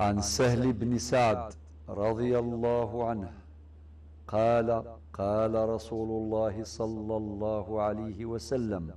عن سهل بن سعد رضي الله عنه. قال قال رسول الله صلى الله عليه وسلم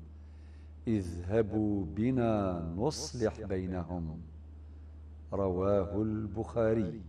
اذهبوا بنا نصلح بينهم. رواه البخاري.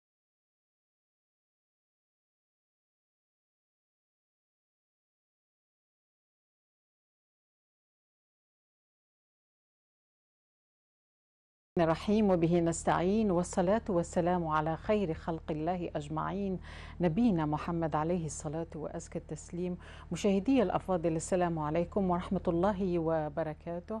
الرحيم وبه نستعين والصلاة والسلام على خير خلق الله أجمعين. نبينا محمد عليه الصلاة وأزكى التسليم. مشاهدي الأفاضل السلام عليكم ورحمة الله وبركاته.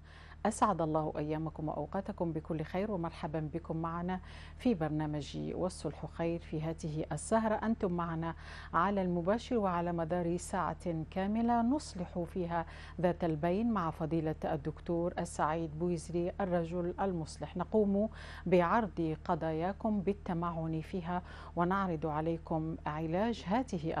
أسعد الله أيامكم وأوقاتكم بكل خير ومرحبا بكم معنا في برنامج والصلح خير في هذه السهرة. أنتم معنا على المباشر وعلى مدار ساعة كاملة نصلح فيها ذات البين مع فضيلة الدكتور السعيد بويزري الرجل المصلح. نقوم بعرض قضاياكم بالتمعن فيها ونعرض عليكم علاج هذه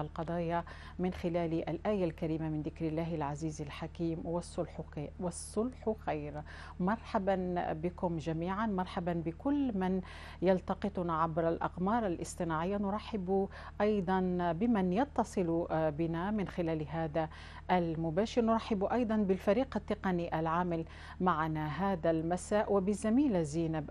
القضايا من خلال الآية الكريمة من ذكر الله العزيز الحكيم والصلح والصلح خير. خير مرحبا بكم جميعا. مرحبا بكل من يلتقطنا عبر الأقمار الاصطناعية نرحب أيضا بمن يتصل بنا من خلال هذا المباشر. نرحب أيضا بالفريق التقني العامل معنا هذا المساء وبالزميلة زينب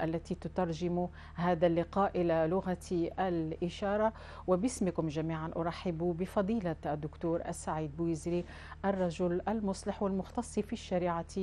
التي تترجم هذا اللقاء إلى لغة الإشارة. وباسمكم جميعا أرحب بفضيلة الدكتور السعيد بويزري الرجل المصلح والمختص في الشريعة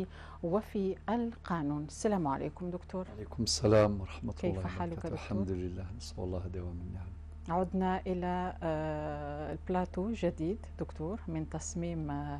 وفي القانون. السلام عليكم دكتور. عليكم السلام ورحمة كيف الله حالك وبركاته. دكتور؟ الحمد لله نسأل الله دوام النعم عدنا إلى آه، البلاتو جديد دكتور من تصميم آه،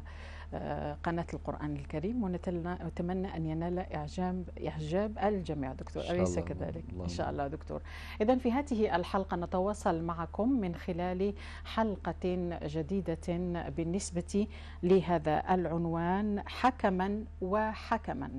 قناة القرآن الكريم ونتمنى أن ينال إعجاب إعجاب الجميع. دكتور أليس الله. كذلك؟ اللهم إن شاء الله دكتور. إذا في هذه الحلقة نتواصل معكم من خلال حلقة جديدة بالنسبة لهذا العنوان حكما وحكما.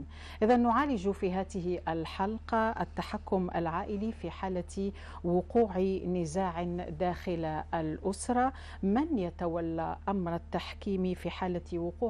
إذا نعالج في هذه الحلقة التحكم العائلي في حالة وقوع نزاع داخل الأسرة. من يتولى أمر التحكيم في حالة وقوع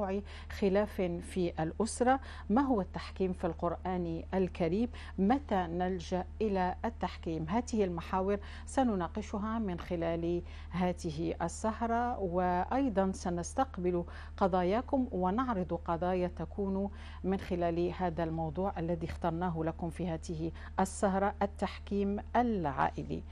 خلاف في الأسرة. ما هو التحكيم في القرآن الكريم؟ متى نلجأ إلى التحكيم؟ هذه المحاور سنناقشها من خلال هذه السهرة وأيضا سنستقبل قضاياكم ونعرض قضايا تكون من خلال هذا الموضوع الذي اخترناه لكم في هذه السهرة التحكيم العائلي.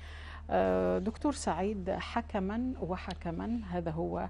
آه، دكتور سعيد حكما وحكما هذا هو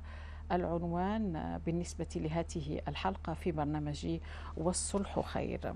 العنوان بالنسبة لهذه الحلقة في برنامج والصلح خير.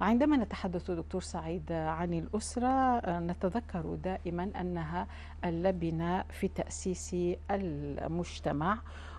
عندما نتحدث دكتور سعيد عن الأسرة نتذكر دائما أنها اللبنة في تأسيس المجتمع.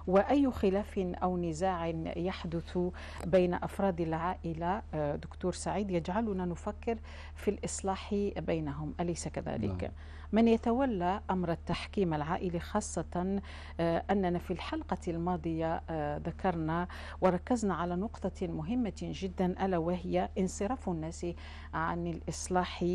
وأي خلاف أو نزاع يحدث بين أفراد العائلة دكتور سعيد يجعلنا نفكر في الإصلاح بينهم أليس كذلك؟ نعم. من يتولى أمر التحكيم العائلي خاصة آه، أننا في الحلقة الماضية آه، ذكرنا وركزنا على نقطة مهمة جدا ألا وهي انصراف الناس عن الإصلاح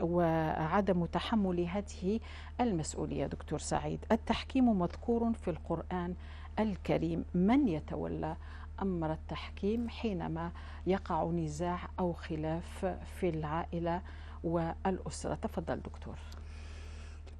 وعدم تحمل هذه المسؤولية دكتور سعيد التحكيم مذكور في القرآن الكريم. من يتولى أمر التحكيم حينما يقع نزاع أو خلاف في العائلة والأسرة؟ تفضل دكتور.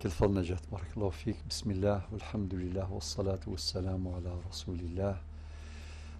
الفضل نجاة بارك الله فيك. بسم الله والحمد لله والصلاة والسلام على رسول الله.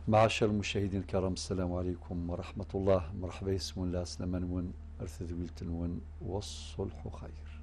معاشر المشاهدين الكرام السلام عليكم ورحمة الله. مرحبا اسم الله سلمان ون أرث ذويلتن ون والصلح خير.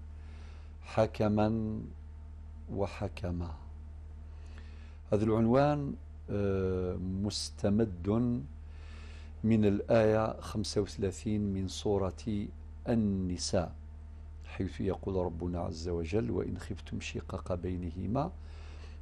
حكما وحكما. هذا العنوان آه، مستمد من الآية 35 من سورة النساء حيث يقول ربنا عز وجل وإن خفتم شقاق بينهما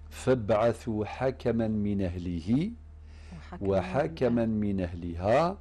فابعثوا حكما من أهله وحكما من أهلها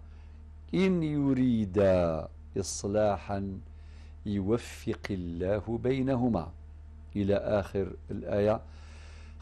إن يريد إصلاحا يوفق الله بينهما. إلى آخر الآية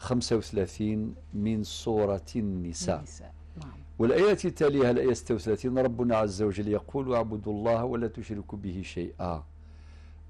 35 من سورة النساء, النساء. نعم. والآية التالية الآية 36 ربنا عز وجل يقول واعبدوا الله ولا تشركوا به شيئا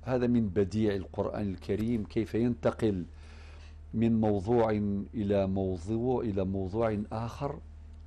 هذا من بديع القرآن الكريم كيف ينتقل من موضوع إلى موضوع إلى موضوع آخر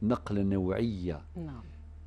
نقلة نوعية نعم.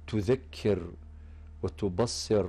تذكر وتبصر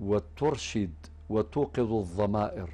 وترشد وتوقظ الضمائر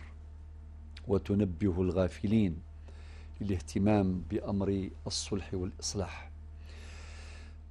وتنبه الغافلين للاهتمام بأمر الصلح والإصلاح.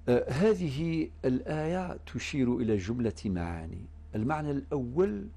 آه هذه الآية تشير إلى جملة معاني. المعنى الأول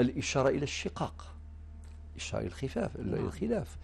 الإشارة إلى الشقاق إشارة الخفاف نعم. الخلاف.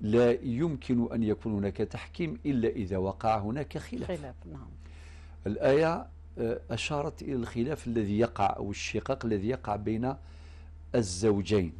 لا يمكن أن يكون هناك تحكيم إلا إذا وقع هناك خلاف. خلاف نعم. الآية آه، أشارت إلى الخلاف الذي يقع أو الشقاق الذي يقع بين الزوجين.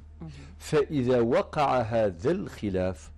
فإذا وقع هذا الخلاف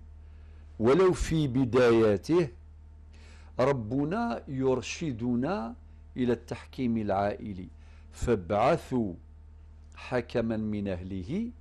ولو في بداياته ربنا يرشدنا إلى التحكيم العائلي. فابعثوا حكما من أهله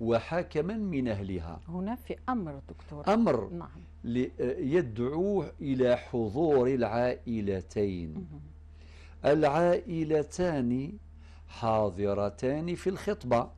وحكما من أهلها. هنا في أمر دكتور. أمر نعم. يدعو إلى حضور العائلتين. العائلتان حاضرتان في الخطبة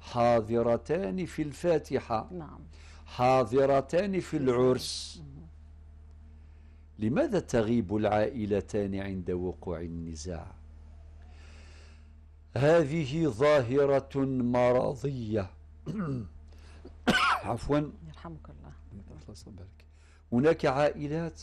حاضرتان في الفاتحة. نعم. حاضرتان في العرس. لماذا تغيب العائلتان عند وقوع النزاع؟ هذه ظاهرة مرضية. عفوا. يرحمك الله. هناك عائلات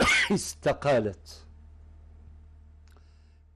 استقالت.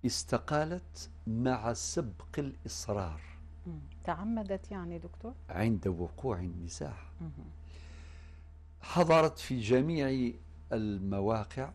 استقالت مع سبق الإصرار. تعمدت يعني دكتور؟ عند وقوع النزاع. حضرت في جميع المواقع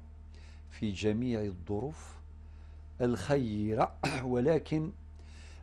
في جميع الظروف الخيرة ولكن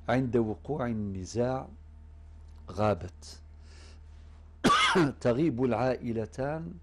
عند وقوع النزاع غابت. تغيب العائلتان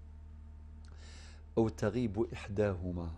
أو تغيب إحداهما.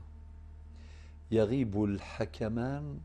يغيب الحكمان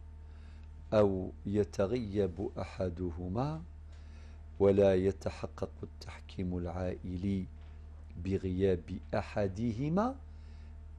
أو يتغيب أحدهما ولا يتحقق التحكيم العائلي بغياب أحدهما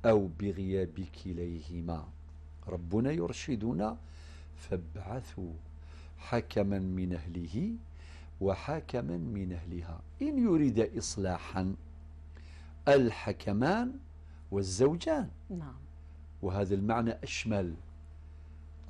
أو بغياب كليهما. ربنا يرشدنا فابعثوا حكما من أهله وحكما من أهلها. إن يريد إصلاحا الحكمان والزوجان. نعم. وهذا المعنى أشمل.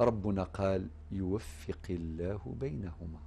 ربنا قال يوفق الله بينهما.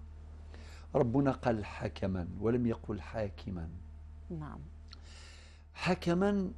ربنا قال حكما ولم يقل حاكما. نعم. حكما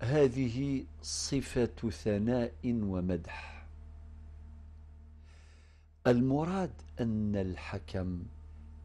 هذه صفة ثناء ومدح. المراد أن الحكم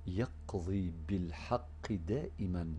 يقضي بالحق دائما.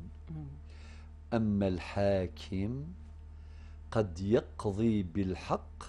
أما الحاكم قد يقضي بالحق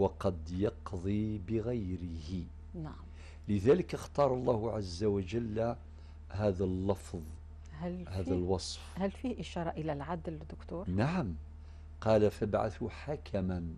وقد يقضي بغيره. نعم. لذلك اختار الله عز وجل هذا اللفظ هل هذا الوصف. هل في إشارة إلى العدل دكتور؟ نعم. قال فابعثوا حكما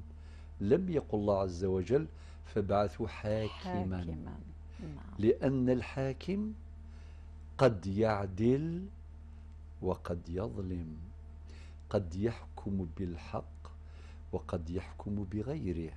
لم يقل الله عز وجل فابعثوا حاكما, حاكما. نعم. لأن الحاكم قد يعدل وقد يظلم قد يحكم بالحق وقد يحكم بغيره.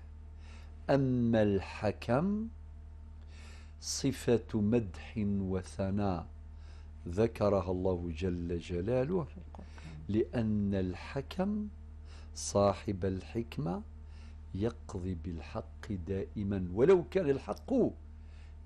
أما الحكم صفة مدح وثناء ذكرها الله جل جلاله لأن الحكم صاحب الحكمة يقضي بالحق دائما ولو كان الحق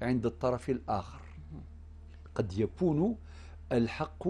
عند الطرف الآخر. قد يكون الحق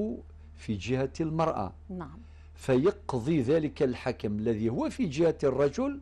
في جهة المرأة. نعم. فيقضي ذلك الحكم الذي هو في جهة الرجل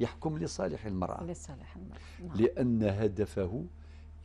يحكم لصالح المرأة. لصالح المرأة. نعم. لأن هدفه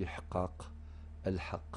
إحقاق الحق.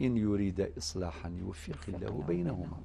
إن يريد إصلاحا يوفق الله بينهما.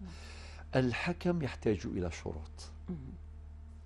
الحكم يحتاج إلى شروط.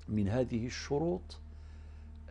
من هذه الشروط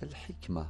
الحكمة.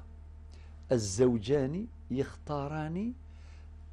الزوجان يختاران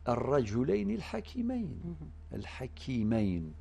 الرجلين الحكيمين. الحكيمين.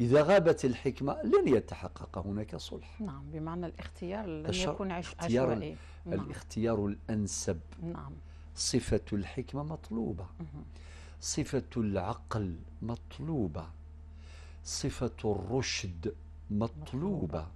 إذا غابت الحكمة لن يتحقق هناك صلح. نعم بمعنى الاختيار لن يكون عشوائي. نعم. الاختيار الأنسب. نعم. صفة الحكمة مطلوبة. مهم. صفة العقل مطلوبة. صفة الرشد مطلوبة.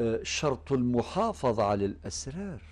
آه، شرط المحافظة على الأسرار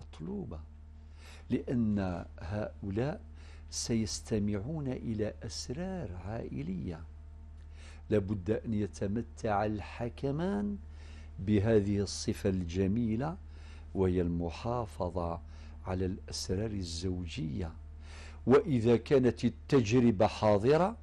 مطلوبة. لأن هؤلاء سيستمعون إلى أسرار عائلية. لابد أن يتمتع الحكمان بهذه الصفة الجميلة وهي المحافظة على الأسرار الزوجية. وإذا كانت التجربة حاضرة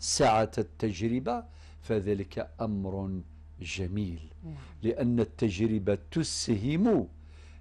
سعة التجربة فذلك أمر جميل. نعم. لأن التجربة تسهم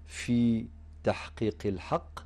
في تحقيق الحق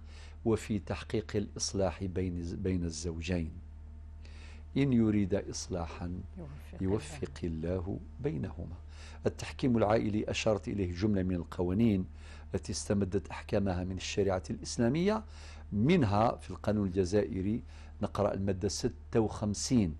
وفي تحقيق الإصلاح بين بين الزوجين. إن يريد إصلاحا يوفق, يوفق الله بينهما. التحكيم العائلي أشارت إليه جملة من القوانين التي استمدت أحكامها من الشريعة الإسلامية. منها في القانون الجزائري نقرأ المادة 56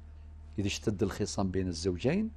إذا اشتد الخصام بين الزوجين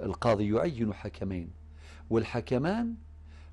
القاضي يعين حكمين والحكمان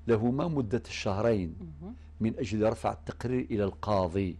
لهما مدة الشهرين. من أجل رفع التقرير إلى القاضي.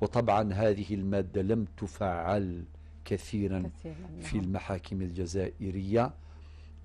وطبعا هذه المادة لم تفعل. كثيرا كثيرا في نعم. المحاكم الجزائرية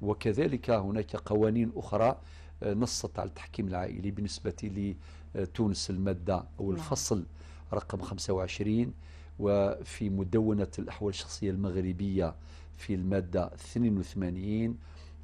وكذلك هناك قوانين أخرى آه، نصت على التحكيم العائلي بالنسبة لتونس المادة أو نعم. الفصل رقم 25 وفي مدونة الأحوال الشخصية المغربية في المادة 82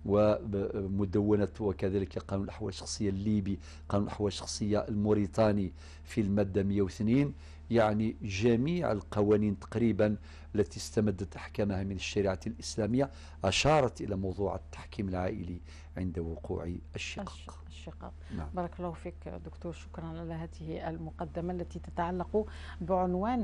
ومدونة وكذلك قانون الأحوال الشخصية الليبي قانون الأحوال الشخصية الموريتاني في المادة 102 يعني جميع القوانين تقريبا التي استمدت أحكامها من الشريعة الإسلامية أشارت إلى موضوع التحكيم العائلي عند وقوع الش- الشقاق الشقاق. نعم. بارك الله فيك دكتور شكرا على هذه المقدمة التي تتعلق بعنوان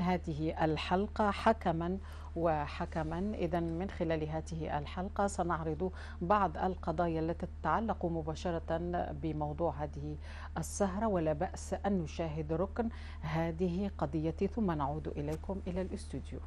هذه الحلقة حكما وحكما. إذا من خلال هذه الحلقة سنعرض بعض القضايا التي تتعلق مباشرة بموضوع هذه السهرة ولا بأس أن نشاهد ركن هذه قضيتي ثم نعود إليكم إلى الأستوديو.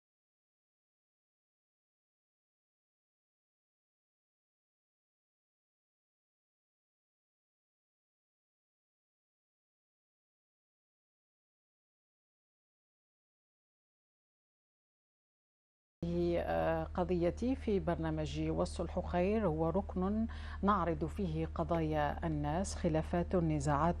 قضيتي في برنامج والصلح خير هو ركن نعرض فيه قضايا الناس خلافات نزاعات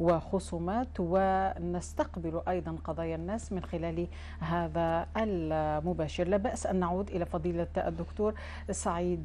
وخصومات ونستقبل أيضا قضايا الناس من خلال هذا المباشر. لا بأس أن نعود إلى فضيلة الدكتور سعيد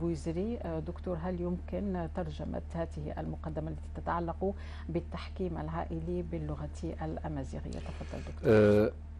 بويزري دكتور هل يمكن ترجمة هذه المقدمة التي تتعلق بالتحكيم العائلي باللغة الأمازيغية؟ تفضل دكتور.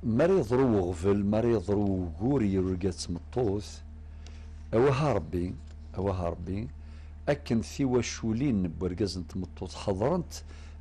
مريض روغفل مريض روغوري رقات مطوث. أوها ربي أوها ربي أكن ثيوا شولين برقاز مطوث. حضرنت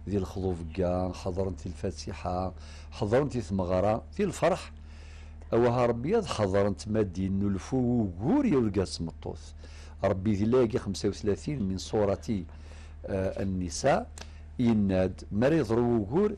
ذي الخضوفقا حضرنت الفاتحة حضرنت ثمغرة في الفرح. أوها ربي هذا حضرنت مادي نلفو غوري رقات مطوث. ربي ذي لاقي 35 من صورة آه، النساء. يناد مريض روغور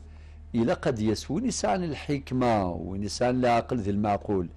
إلى قد يسوي نسان الحكمة ونسان العقل ذي المعقول.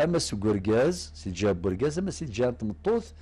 أما سقرقاز سجاب برقاز أما سجاب تمطوث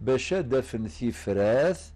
باش دفن في فراث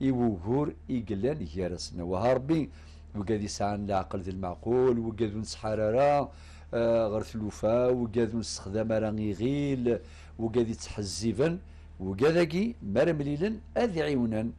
يوغور إقلان يارسنا وهاربي وقاد يسعان العقل ذي المعقول وقاد نس حرارة آه غير ثلوفا وقاد نس خدام راني غيل وقاد يتحزفن وقاداكي مرمليلا أذ عيونا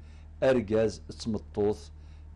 أرقاز تمطوث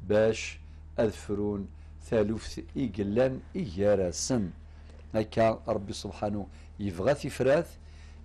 باش أذفرون ثالوث إيقلان إيارسن هكا ربي سبحانه يبغى ثفراث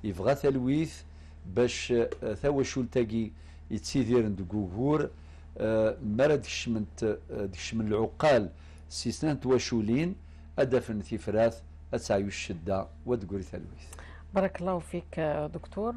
يبغى ثلويث باش آه، ثوا شولتاكي يتسيدير دقوغور آه، مرا دكشمنت آه، دكشمن العقال. سيسنان تواشولين أدفن ثفراث أتسعيو الشدة ودقوري ثلويث بارك الله فيك دكتور.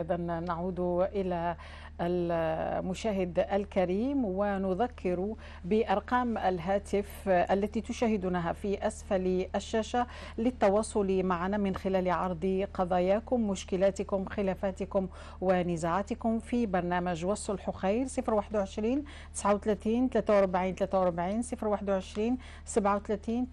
إذا نعود إلى المشاهد الكريم ونذكر بأرقام الهاتف التي تشاهدونها في أسفل الشاشة للتواصل معنا من خلال عرض قضاياكم مشكلاتكم خلافاتكم ونزاعاتكم في برنامج والصلح خير 021 39 43 43 021 37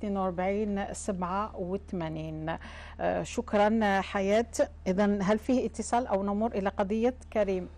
42 87 شكرا حياة. إذا هل فيه اتصال أو نمر إلى قضية كريم؟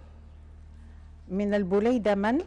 من البوليدة من؟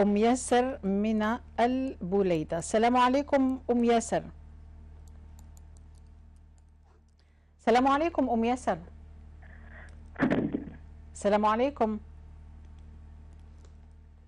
أم ياسر من البوليدة السلام عليكم أم ياسر. السلام عليكم أم ياسر. السلام عليكم.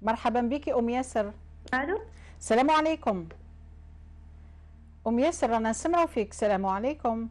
مرحبا بك أم ياسر. ألو؟ السلام عليكم. أم ياسر أنا سمعوا فيك. السلام عليكم.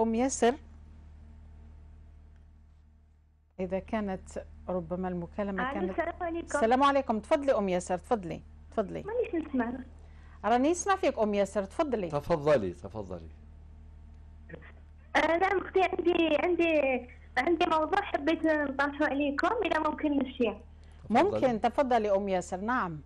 أم ياسر. إذا كانت ربما المكالمة كانت السلام عليكم. السلام عليكم. تفضلي أم ياسر تفضلي تفضلي. مانيش نسمع. راني نسمع فيك أم ياسر تفضلي. تفضلي تفضلي. آه نعم أختي عندي عندي عندي موضوع حبيت نطرحه عليكم إذا ممكن نمشي. ممكن. تفضلي أم ياسر. نعم.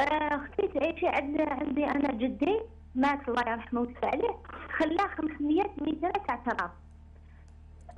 آه أختي تعيشي عند عندي أنا جدي مات الله يرحمه ويسع عليه خلاه 500 متر تاع تراب.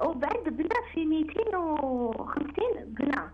وبعد بنا في 250 بنا.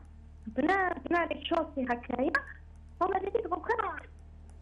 بنا بنا لك شوطي هكايا. وما دريت دوكا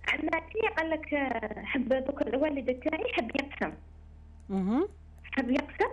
عماتي قال لك آه، حب دوك الوالد تاعي حب يقسم. مهم. حب يقسم.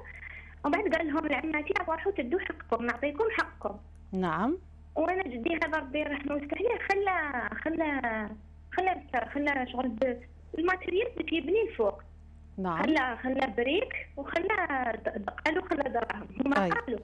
وبعد قال لهم لعماتي روحوا تدوا حقكم نعطيكم حقكم. نعم. وأنا جدي هذا ربي يرحمه ويفتح عليه خلى خلى خلى خلى شغل ال matériel باش يبني الفوق نعم. خلى خلى brique وخلى قالوا خلى دراهم. هما طيب. قالوا.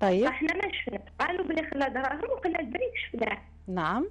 طيب. إحنا ما شفنا. قالوا بلي خلى دراهم وخلى ال brique شفناه. نعم.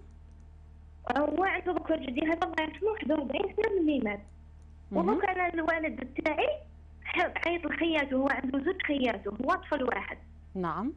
هو عنده بكر جدي هذا الله يرحمه 41 سنة من اللي مات. وهو كان الوالد تاعي عيط لخياته هو عنده زوج خياته هو طفل واحد. نعم.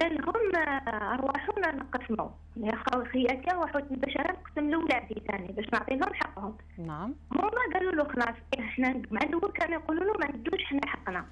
قال لهم آه، ارواحنا نقسموا. يا خياتي روحوا باش أنا نقسم لولادي ثاني باش نعطي لهم حقهم. نعم. هما قالوا له خلاص إحنا مع الأول كانوا يقولوا له ما ندوش حنا حقنا.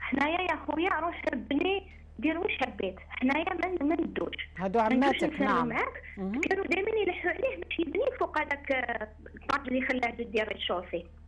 حنايا يا خويا روح بني دير واش حبيت. حنايا ما ندوش. هادو عماتك نعم. معاك. كانوا دائما يلحوا عليه باش يبني فوق هذاك آه، ال étage اللي خلاه جدي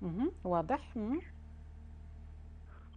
مهم. واضح. مهم.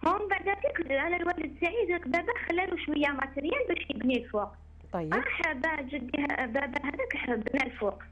هم بعد ذيك أنا الوالد تاعي ذاك بابا خلاله شوية matériel باش يبني الفوق. طيب. راح با جدي بابا هذاك بنى الفوق.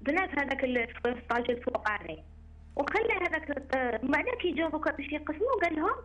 بنى في هذاك السطاج الفوقاني وخلى هذاك من بعد كي جاو دوكا باش يقسموا قال لهم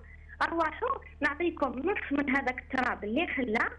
ارواحوا نعطيكم نصف من هذاك التراب اللي خلاه.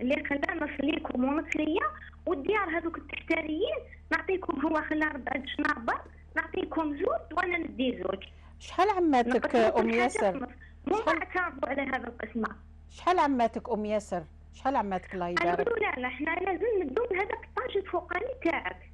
اللي خلاه نص ليكم ونص ليا. والديار هذوك التحتانيين نعطيكم هو خلاه ربع شنابر نعطيكم زوج وأنا ندي زوج. شحال عماتك حاجة ياسر. مو ما اعترضوا على هذا القسمه شحال عماتك أم ياسر؟ شحال عماتك الله يبارك. لا لا إحنا لازم ندو هذاك الطاج الفوقاني تاعك.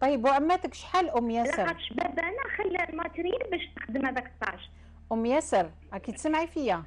طيب وعماتك شحال أم ياسر؟ لاخاطش بابانا خلى الماتريال باش تخدم هذاك الطاج. أم ياسر راكي تسمعي فيا؟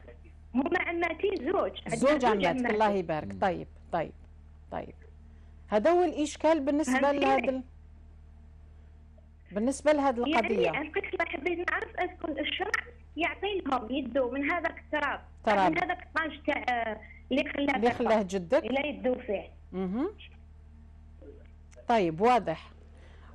هما عماتي زوج. زوج عماتك عمات. الله يبارك. طيب طيب طيب. هذا هو الإشكال بالنسبة فهمتيني؟ لهذا ال- بالنسبة لهذه يعني القضية. أنا قلت لك حبيت نعرف اسكن الشرع يعطي لهم يدوا من هذاك التراب. تراب. من هذاك الطاج تاع اللي خلاه اللي. خلاه جدك. إلى يدوا فيه. مهم. طيب واضح.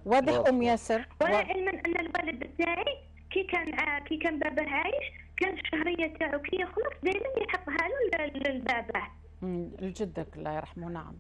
واضح. أم ياسر. وأنا وا- علما أن الوالد تاعي كي كان ع- كي كان باباه عايش كان الشهرية تاعو كي يخلص دائما يحطها له ل- للباباه مم، لجدك الله يرحمه نعم.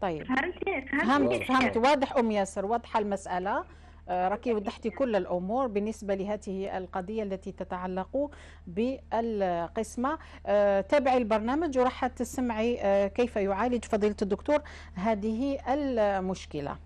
طيب. فهمتي؟ فهمت فهمت. واضح. أم ياسر واضحة المسألة. آه، راكي وضحتي كل الأمور بالنسبة لهذه القضية التي تتعلق بالقسمة. آه، تابعي البرنامج وراح تسمعي آه، كيف يعالج فضيلة الدكتور هذه المشكلة.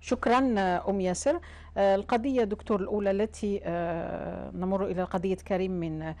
شكرا آه، أم ياسر. القضية دكتور الأولى التي نمر إلى قضية كريم من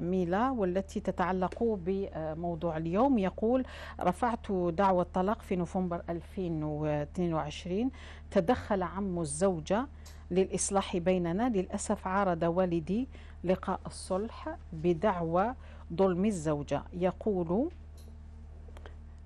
ميلا والتي تتعلق بموضوع اليوم. يقول رفعت دعوى الطلاق في نوفمبر 2022 تدخل عم الزوجة للإصلاح بيننا. للأسف عارض والدي لقاء الصلح بدعوى ظلم الزوجة. يقول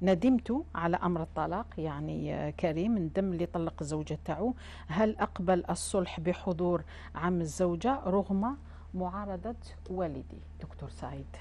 ندمت على أمر الطلاق. يعني آه، كريم ندم اللي طلق الزوجة تاعو. هل أقبل الصلح بحضور عم الزوجة؟ رغم معارضة والدي دكتور سعيد.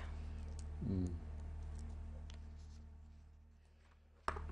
مم.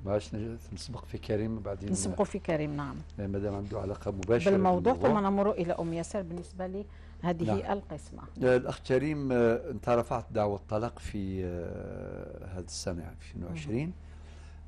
باش نسبق في كريم بعدين نسبقوا في كريم نعم. ما دام عنده علاقة مباشرة بالموضوع ثم نمر إلى أم ياسر بالنسبة لي هذه نعم. القسمة. الأخ كريم آه، انت رفعت دعوة الطلاق في آه، هذه السنة يعني في 2020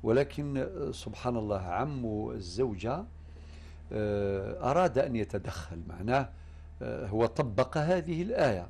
ولكن آه، سبحان الله عم الزوجة أراد أن يتدخل. معناه هو طبق هذه الآية.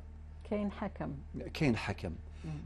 كاين حكم. كاين حكم.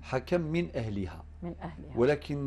حكم من أهلها. من أهلها. ولكن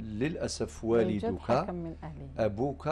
للأسف والدك حكم من أهلها. أبوك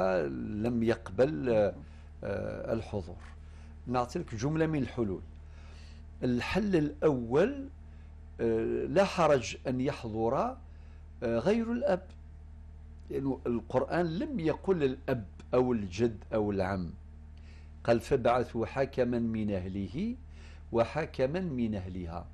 لم يقبل الحضور. نعطي لك جملة من الحلول. الحل الأول آه، لا حرج أن يحضر آه، غير الأب. لأنه القرآن لم يقل الأب أو الجد أو العم. قال فبعثوا حكما من أهله وحكما من أهلها.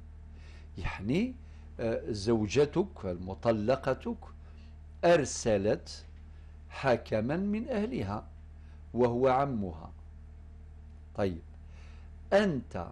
يعني آه، زوجتك المطلقتك أرسلت حكما من أهلها وهو عمها. طيب أنت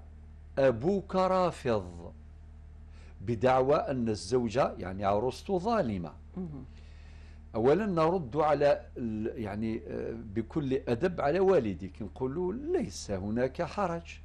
أبوك رافض بدعوى أن الزوجة يعني عروسته ظالمة. أولا نرد على يعني آه، بكل أدب على والديك نقول له ليس هناك حرج.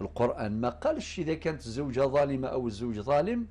القرآن ما قالش إذا كانت الزوجة ظالمة أو الزوج ظالم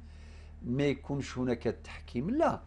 ما يكونش هناك التحكيم. لا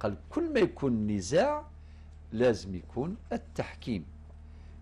قال كل ما يكون نزاع لازم يكون التحكيم.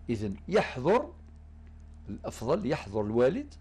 إذا يحضر الأفضل يحضر الوالد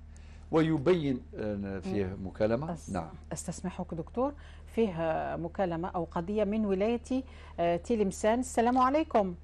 ويبين آه، فيه مكالمة. أس نعم. أستسمحك دكتور. فيه مكالمة أو قضية من ولاية آه، تلمسان السلام عليكم.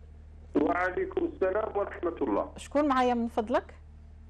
وعليكم السلام ورحمة الله. شكون معايا من فضلك؟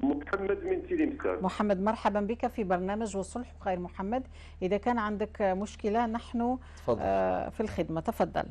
محمد من تلمسان محمد مرحبا بك في برنامج وصلح خير محمد. إذا كان عندك مشكلة نحن تفضل. آه، في الخدمة. تفضل.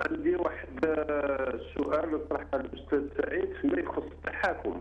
عندي واحد سؤال طرح الأستاذ سعيد فيما يخص التحاكم؟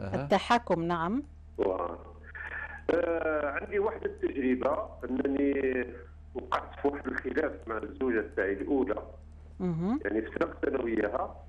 أه. التحكم نعم. آه عندي واحد التجربة أنني وقعت في واحد الخلاف مع الزوجة تاعي الأولى مه. يعني افترقت أنا وياها.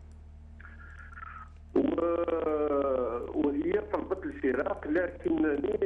وهي طلبت الفراق لكنني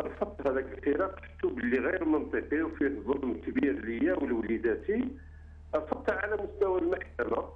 رفضت هذاك الفراق شفتو باللي غير منطقي وفيه ظلم كبير ليا ولوليداتي رفضت على مستوى المحكمة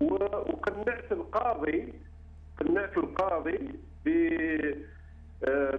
وقنعت القاضي قنعت القاضي ب آه،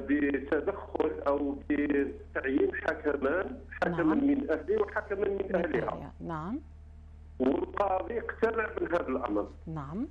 بتدخل أو بتعيين حكمان حكما نعم. من أهلي وحكما من أهلها. نعم. والقاضي اقتنع من هذا الأمر. نعم.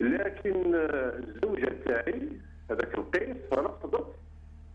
لكن الزوجه تاعي هذاك القيس رفضت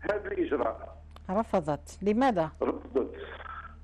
هذا الإجراء. رفضت. لماذا؟ رفضت.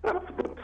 رفضت.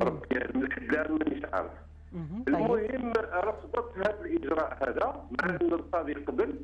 رفضت يعني الان مانيش عارف. طيب. المهم رفضت هذا الإجراء هذا مع أن القاضي قبل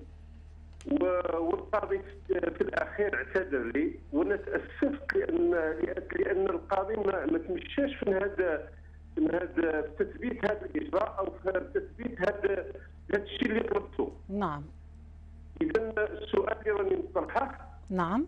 والقاضي في الأخير اعتذر لي وأنا تاسفت لأن لأن القاضي ما, ما تمشاش في هذا في هذا تثبيت هذا الإجراء أو في تثبيت هذا هذا الشيء اللي طلبته. نعم. اذا السؤال اللي راني نطرحه نعم.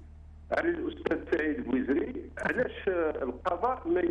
على الأستاذ سعيد الوزري علاش القضاء ما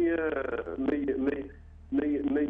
ما ما ما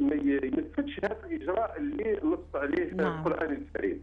ما ينفذش هذا الإجراء اللي نص عليه نعم. القرآن الكريم.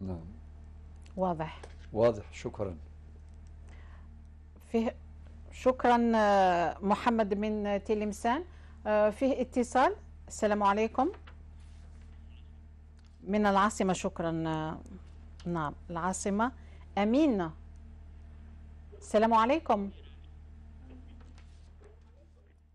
نعم. واضح. واضح. شكرا. فيه شكرا آه، محمد من تلمسان. آه، فيه اتصال. السلام عليكم. من العاصمة شكرا. آه، نعم العاصمة أمين. السلام عليكم.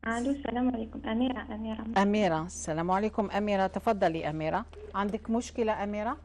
ألو السلام عليكم. أميرة أميرة. أميرة السلام عليكم. أميرة تفضلي أميرة. عندك مشكلة أميرة؟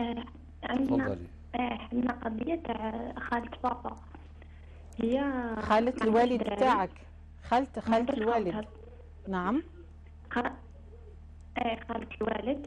آه عندنا آه عندنا قضية تاع خالة بابا. هي خالة الوالد تاعك خالة خالة الوالد. نعم. خ... إيه خالة الوالد.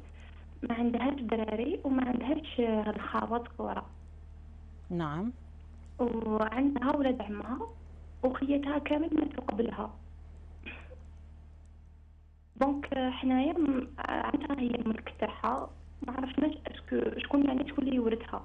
ما عندهاش دراري وما عندهاش الخاوات كورة نعم. وعندها ولاد عمها وخيتها كامل ماتوا قبلها donc حنايا عندها هي الملك تاعها. ما عرفناش est-ce que شكون يعني شكون اللي يورثها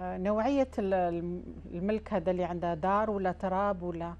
آه، نوعية الملك هذا اللي عندها دار ولا تراب ولا؟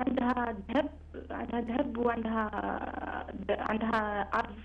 عندها ذهب عندها ذهب وعندها عندها أرض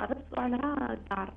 أرض وعندها دار.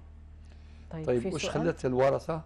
طيب, طيب وش خلت الورثة؟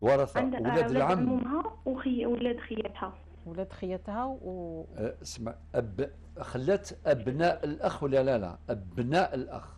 ورثة ولاد العم. أمها وخي ولاد خيتها ولاد خيتها و أه، اسمع أب خلت أبناء الأخ ولا لا لا أبناء الأخ.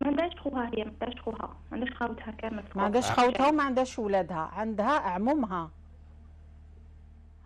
ما عندهاش خوها هي ما عندهاش خوها. ما عندهاش خاوتها كامل ما عندهاش خوتها وما عندهاش ولادها. عندها عمومها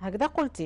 هكذا قلتي.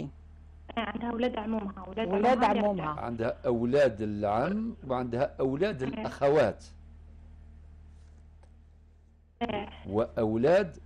إيه، عندها ولاد عمومها ولاد, ولاد عمومها عندها أولاد العم وعندها أولاد إيه. الأخوات. إيه. وأولاد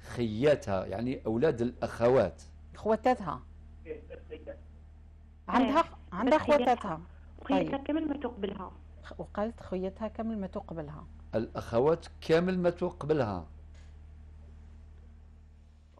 خياتها يعني أولاد الأخوات. خواتاتها عندها عندها خواتاتها خيتها طيب. كامل ما تقبلها. وقالت خويتها كامل ما تقبلها. الأخوات كامل ما تقبلها.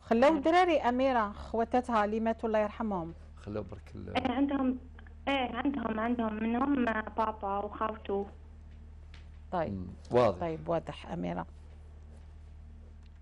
خلاو الدراري أميرة خواتاتها اللي ماتوا الله يرحمهم. خلاو برك إيه عندهم إيه عندهم عندهم منهم بابا وخاوته طيب. واضح. طيب واضح أميرة.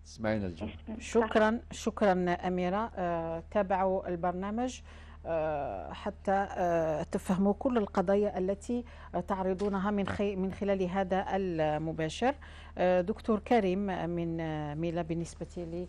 اسمعينا الجو. شكرا شكرا أميرة. آه تابعوا البرنامج آه حتى آه تفهموا كل القضايا التي تعرضونها من من خلال هذا المباشر. آه، دكتور كريم من ميلا بالنسبة لي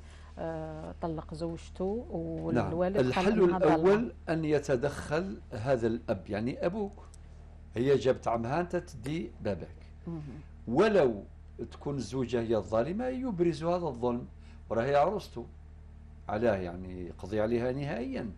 طلق زوجته والوالد نعم. الحل الأول أن يتدخل هذا الأب يعني أبوك. هي جابت عمها أنت تدي بابك. ولو تكون الزوجة هي الظالمة يبرز هذا الظلم. وراهي عروسته علاه يعني يقضي عليها نهائيا.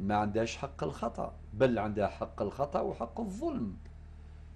ما عندهاش حق الخطأ. بل عندها حق الخطأ وحق الظلم.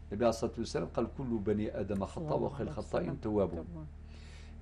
النبي عليه الصلاة والسلام قال كل بني آدم خطأ وخير الخطأ توابون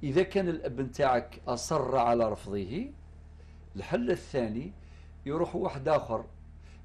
إذا كان الأب نتاعك أصر على رفضه الحل الثاني يروح واحد آخر.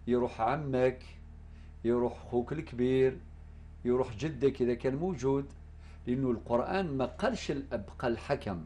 يروح عمك يروح خوك الكبير يروح جدك إذا كان موجود. لأنه القرآن ما قالش الأب قال حكم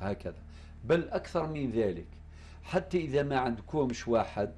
هكذا. بل أكثر من ذلك. حتى إذا ما عندكمش واحد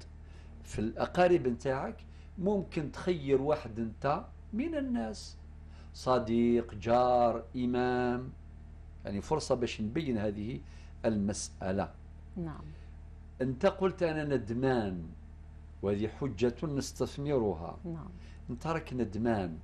في الأقارب نتاعك ممكن تخير واحد أنت من الناس. صديق جار إمام. يعني فرصة باش نبين هذه المسألة. نعم. أنت قلت أنا ندمان وهذه حجة نستثمرها. نعم. أنت راك ندمان.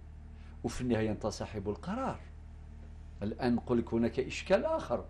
وفي النهاية أنت صاحب القرار. الآن نقول لك هناك إشكال آخر.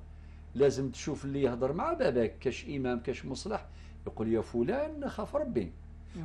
لازم تشوف اللي يهضر مع باباك كاش إمام كاش مصلح. يقول يا فلان خاف ربي.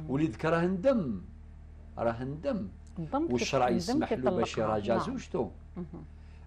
وليدك راه ندم راه ندم والشرع يسمح له باش يراجع نعم. زوجته.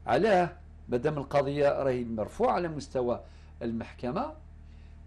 علاه مادام القضية راهي مرفوعة على مستوى المحكمة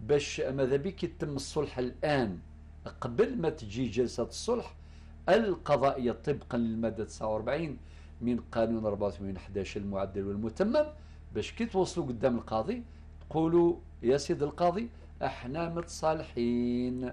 باش ماذا بك يتم الصلح الآن؟ قبل ما تجي جلسة الصلح القضائية طبقا للمادة 49 من قانون 84 11 المعدل والمتمم. باش كي توصلوا قدام القاضي تقولوا يا سيد القاضي إحنا متصالحين.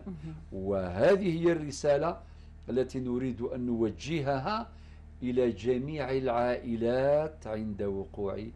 وهذه هي الرسالة التي نريد أن نوجهها إلى جميع العائلات عند وقوع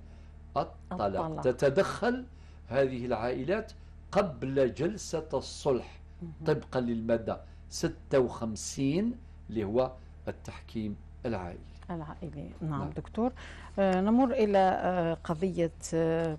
الطلاق. تتدخل هذه العائلات قبل جلسة الصلح طبقا للمادة 56 اللي هو التحكيم العائلي. العائلي. نعم, نعم. دكتور. آه نمر إلى آه قضية آه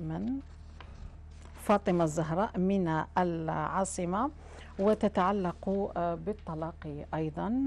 من؟ فاطمة الزهراء من العاصمة وتتعلق آه، بالطلاق أيضا.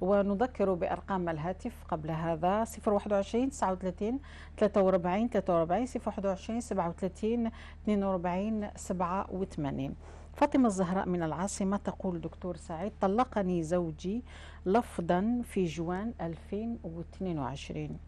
ونذكر بأرقام الهاتف قبل هذا 021 39 43 43 021 37 42 87 فاطمة الزهراء من العاصمة تقول دكتور سعيد طلقني زوجي لفظا في جوان 2022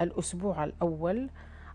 الأسبوع الأول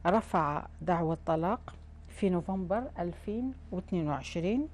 رفع دعوى طلاق في نوفمبر 2022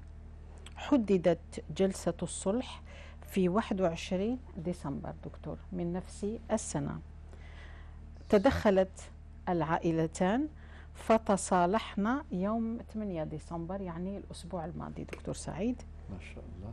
حددت جلسة الصلح في 21 ديسمبر دكتور من نفس السنة. تدخلت العائلتان فتصالحنا يوم 8 ديسمبر يعني الأسبوع الماضي دكتور سعيد. ما شاء الله.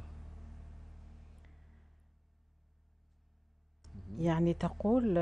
يعني تقول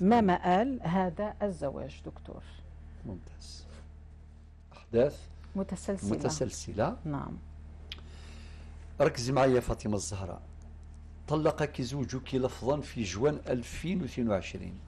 ما مآل هذا الزواج دكتور؟ ممتاز. أحداث متسلسلة. متسلسلة. نعم. ركزي معي يا فاطمة الزهراء. طلقك زوجك لفظا في جوان 2022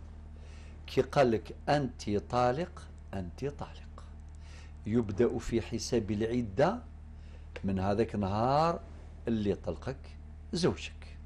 كي قال لك أنت طالق أنت طالق. يبدأ في حساب العدة من هذاك النهار اللي طلقك زوجك.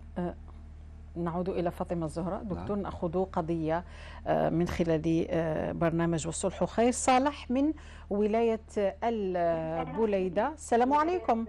نعود إلى فاطمة الزهراء. دكتور نعم. نأخذ قضية آه، من خلال آه، برنامج والصلح خير. صالح من ولاية البوليدة. السلام عليكم.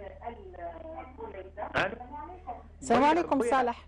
السلام عليكم صالح.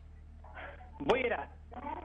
بويرة.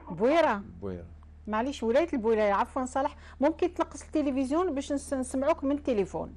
بويرة. بوير معليش ولاية البولاية عفوا صالح ممكن تنقص التلفزيون باش نس- نسمعوك من التليفون.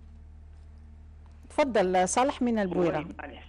تفضل صالح من البويرة. معليش.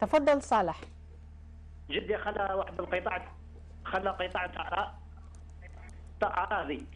تفضل صالح. جدي خلى واحد القطاع خلى قطاع تاع تاع أراضي.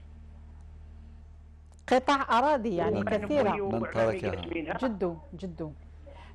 قطع أراضي يعني كثيرة. من تركها؟ جدو جدو.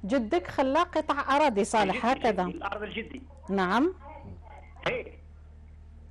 جدك خلى قطع أراضي صالح جدي- هكذا. جدي، الأرض الجدي نعم.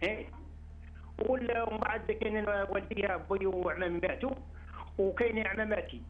هي وال- ومن بعد كاين والديها بوي وعمامي ماتوا وكاين عماماتي.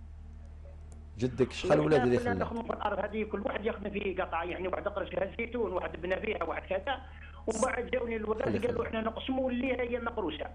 جدك شحال ولاد اللي خلى نخدموا في الأرض هذه كل واحد ياخذ فيه قطعه يعني واحد قرش فيها الزيتون واحد بنى فيها واحد كذا. ومن بعد جاوني الولاد خلي- قالوا إحنا نقسموا اللي هي مقروسه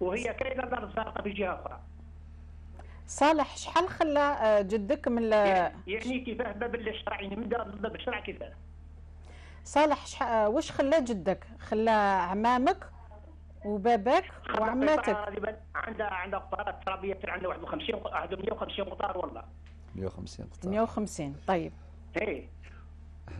وهي كاينة الأرض زارقه في جهة أخرى. صالح شحال خلى آه، جدك من ال- يعني كيفاه باب الشرع يعني من باب الشرع كيفاه صالح شح... آه، وش خلى جدك؟ خلى عمامك وباباك وعماتك. عندها عندها قطارات ترابية عندها 51 واحد 150 قطار والله. 150 قطار. 150 طيب. هي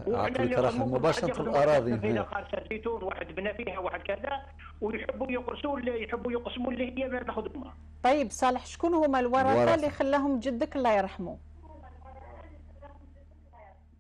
عقلك راح مباشرة الأراضي فيها هي. خارجه زيتون واحد بنى فيها واحد كذا ويحبوا يقرصوا اللي يحبوا يقسموا اللي هي ما تاخذهم طيب صالح شكون هما الورثة. اللي خلاهم جدك الله يرحمه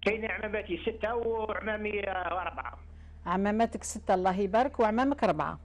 كاين عماماتي ستة وعمامي آه، أربعة. عماماتك ستة الله يبارك وعمامك أربعة.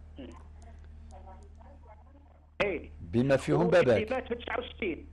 هي بما فيهم باباك. في 69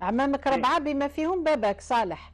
عمامك أربعة بما فيهم باباك صالح.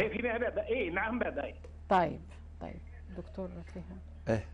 هي في معها بابا اي معهم بابا إيه. طيب طيب دكتور فيها إيه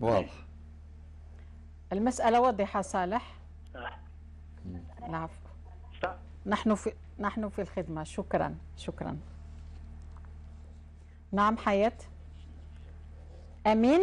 واضح. المسألة واضحة صالح؟ صح العفو. نحن في نحن في الخدمة. شكرا شكرا. نعم حياة. أمين؟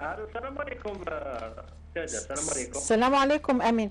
ألو السلام عليكم آه، السلام عليكم. السلام عليكم أمين.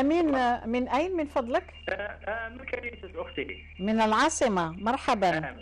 أمين آه، من أين؟ من فضلك؟ آه، آه، من كنيسه أختي. من العاصمة. مرحبا. نعم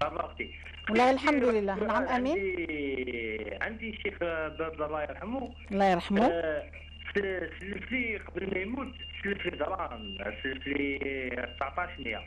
صبرتي والله الحمد لله. نعم، أمين. عندي عندي شيخ باب الله يرحمه. الله يرحمه. آه، سل- سلف لي قبل ما يموت سلف لي دراهم سلف لي 1900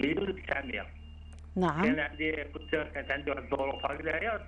مليون 900 كان نعم عندي كنت كانت عندي واحد الظروف هكذايا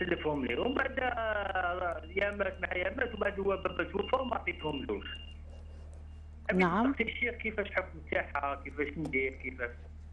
سلفهم لي. ومن بعد آه، يا مات مع يا مات وبعد هو بابا توفى وما عطيتهم لوش. نعم. الشيخ كيفاش حكم تاعها كيفاش ندير؟ كيفاش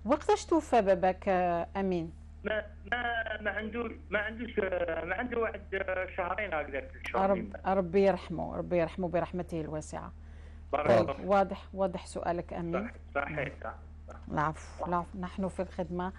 وقتاش توفى باباك آه، أمين؟ ما ما ما عنده ما عندوش ما عنده واحد شهرين هكذا رب ربي يرحمه ربي يرحمه برحمته الواسعة. بارك طيب. واضح واضح سؤالك أمين. صح صحيح صح العفو العفو. نحن في الخدمة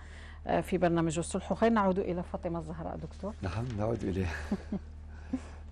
آه، في برنامج الصلح. خير نعود إلى فاطمة الزهراء. دكتور. نعم نعود إليه.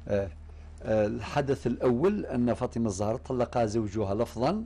آه، آه، الحدث الأول أن فاطمة الزهراء طلقها زوجها لفظا.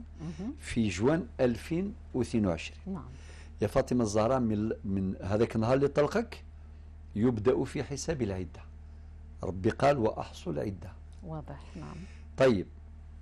في جوان 2022 نعم. يا فاطمة الزهراء من, من هذاك النهار اللي طلقك يبدأ في حساب العدة. ربي قال وأحصوا العدة واضح نعم. طيب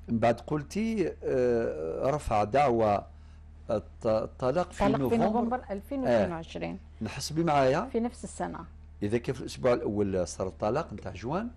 من بعد قلتي آه، رفع دعوى الط- الطلاق في طلق في نوفمبر. نوفمبر 2022 نحسبي معايا. في نفس السنة. إذا كان في الأسبوع الأول صار الطلاق نتاع جوان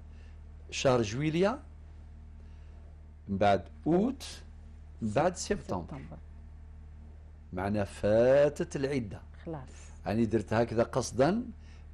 شهر جويليا من بعد أوت من بعد سبتمبر. سبتمبر. معناها فاتت العدة. خلاص. يعني درت هكذا قصدا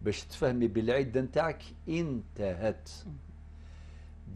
باش تفهمي بالعدة نتاعك انتهت.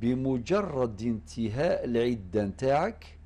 بمجرد انتهاء العدة نتاعك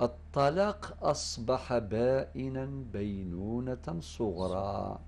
الطلاق أصبح بائنا بينونة صغرى.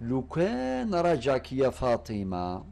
لو كان رجعك يا فاطمة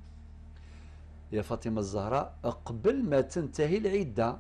يا فاطمة الزهراء قبل ما تنتهي العدة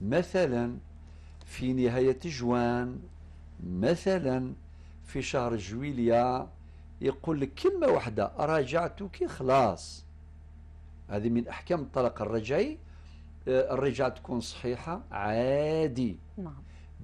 مثلا في نهاية جوان مثلا في شهر جويليا يقول لك كلمة واحدة راجعتك خلاص. هذه من أحكام الطلاق الرجعي. آه، الرجعة تكون صحيحة؟ عادي. نعم.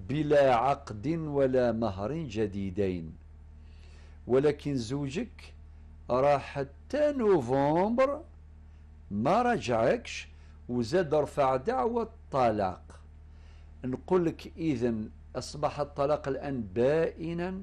بلا عقد ولا مهر جديدين. ولكن زوجك راه حتى نوفمبر ما رجعكش وزاد رفع دعوة طلاق نقول لك إذا أصبح الطلاق الآن بائنا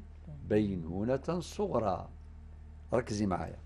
بينونة صغرى. ركزي معايا.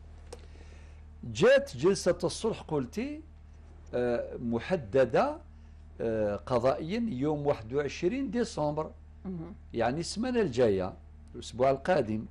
جات جلسة الصلح قلتي آه، محددة آه، قضائيا يوم 21 ديسمبر. يعني السمانة الجاية الأسبوع القادم.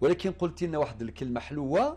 ولكن قلت لنا واحد الكلمة حلوة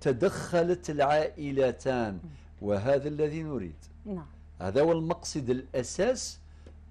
تدخلت العائلتان. وهذا الذي نريد. نعم. هذا هو المقصد الأساس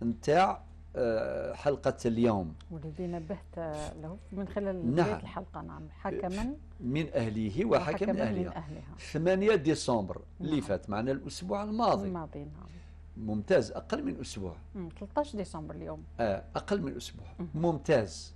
نتاع آه، حلقة اليوم. والذي نبهت له من خلال نعم. الحلقة نعم. حكما. من أهله وحكم من أهلها. أهلها. 8 ديسمبر اللي نعم. فات معنا الأسبوع الماضي. الماضي نعم. ممتاز. أقل من أسبوع. مم، 13 ديسمبر اليوم. آه، أقل من أسبوع. مم. ممتاز.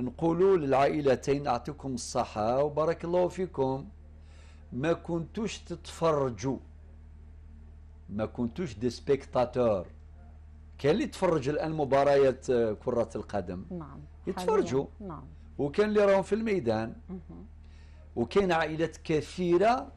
نقولوا للعائلتين أعطيكم الصحة وبارك الله فيكم. ما كنتوش تتفرجوا. ما كنتوش دي سبيكتاتور كان اللي يتفرج الآن مباريات آه، كرة القدم. نعم يتفرجوا. نعم. وكان اللي راهم في الميدان. مهم. وكاين عائلات كثيرة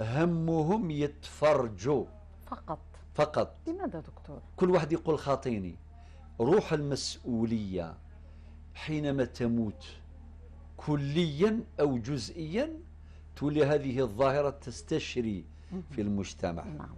همهم يتفرجوا. فقط. فقط. لماذا دكتور؟ كل واحد يقول خاطيني. روح المسؤولية حينما تموت كليا أو جزئيا تولي هذه الظاهرة تستشري في المجتمع. نعم.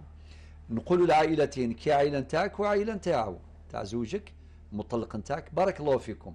نقول العائلتين كي عائلة نتاعك وعائلة نتاعو. تاع زوجك مطلق نتاعك. بارك الله فيكم.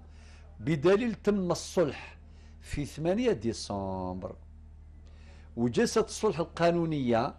بدليل تم الصلح في 8 ديسمبر. وجلسة الصلح القانونية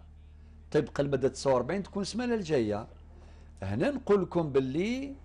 طبق المادة 49 تكون السمانة الجاية. هنا نقول لكم باللي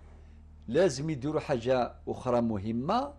لازم يديروا حاجة أخرى مهمة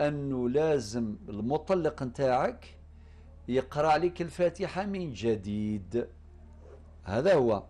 أنه لازم المطلق نتاعك يقرأ عليك الفاتحة من جديد. هذا هو.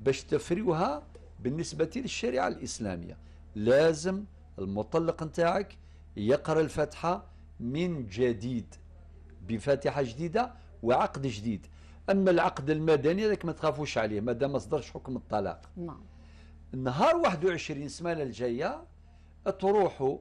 باش تفريوها بالنسبة للشريعة الإسلامية. لازم المطلق نتاعك يقرأ الفاتحة من جديد بفاتحة جديدة وعقد جديد. أما العقد المدني ذاك ما تخافوش عليه ما دام ما صدرش حكم الطلاق. نعم. نهار 21 سمانة الجاية تروحوا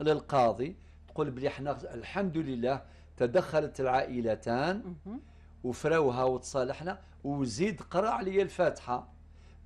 للقاضي تقول بلي إحنا الحمد لله تدخلت العائلتان. وفراوها وتصالحنا. وزيد قرأ علي الفاتحة.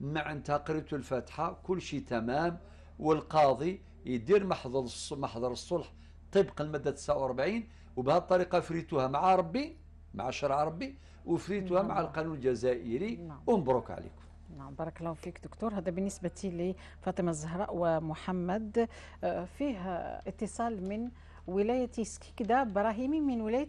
مع أنت قريت الفاتحة كل شيء تمام. والقاضي يدير محضر محضر الصلح طبق المادة 49 وبهذه الطريقة فريتوها مع ربي مع شرع ربي وفريتوها مع نعم. القانون الجزائري نعم. ومبروك عليكم. نعم بارك الله فيك دكتور. هذا بالنسبة لفاطمة الزهراء ومحمد. آه، فيه اتصال من ولاية سكيكدا براهيمي من ولاية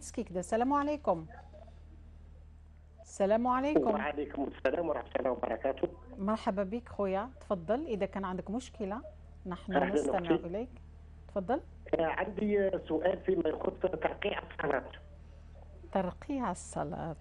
سكيكدا. السلام عليكم. السلام عليكم. وعليكم السلام ورحمة الله وبركاته. مرحبا بك خويا. تفضل إذا كان عندك مشكلة نحن نستمع. إليك. تفضل. آه، عندي سؤال فيما يخص ترقيع الصلاة. ترقيع الصلاة.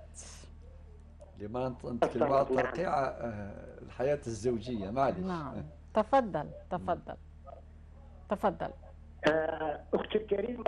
لما نت- نتكلم على ترقيع آه، الحياة الزوجية معلش. نعم. تفضل تفضل. تفضل. آه، أختي الكريمة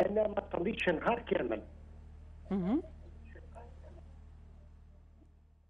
أنا ما صليتش نهار كامل.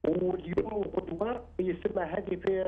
واليوم وغدوة يسمى هذه في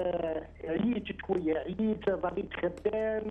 عييت شوية عييت ظليت خدام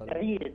عييت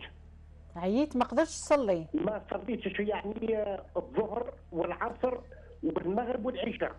عييت ما قدرتش تصلي. ما صليتش يعني الظهر والعصر والمغرب والعشاء.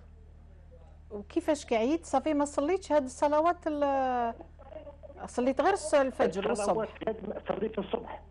وكيفاش كعيت صافي ما صليتش هاد الصلوات ال- صليت غير الفجر الصلوات والصبح صليت الصبح.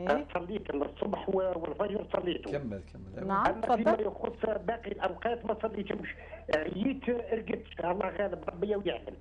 إيه؟ صليت. الصبح والفجر صليته كمل كمل. أيوة. نعم أما فيما تفضل يخص باقي الأوقات ما صليتهمش عييت رقدت. الله غالب ربي ويعلم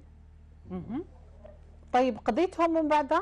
مهم. طيب قضيتهم من بعدها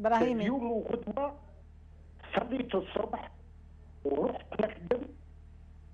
إبراهيمي. اليوم وغدوه صليت الصبح ورحت نخدم.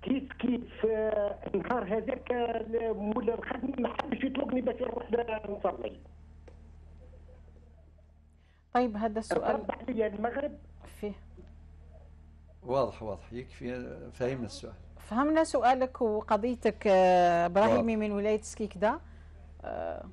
كيف كيف آه، النهار هذاك آه، مولا الخدمه ما حبش يطلقني باش نروح نصلي. طيب هذا سؤال ربح لي المغرب. فيه؟ واضح واضح. يكفي فهمنا السؤال. فهمنا سؤالك وقضيتك آه، ابراهيمي من ولاية سكيكدا آه،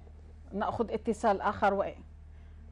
نأخذ اتصال آخر. و...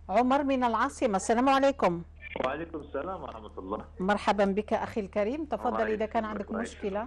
عمر من العاصمة. السلام عليكم. وعليكم السلام ورحمة الله. مرحبا بك أخي الكريم. تفضل إذا كان عندك مشكلة.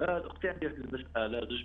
آه، أختي عندي واحد المسألة زوج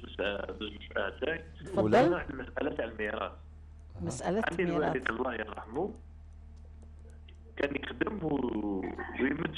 زوج مسألتين ولا تفضل. واحد المسألة تاع الميراث. مسألة عندي ميراث. الوالد الله يرحمه. كان يخدم ويمد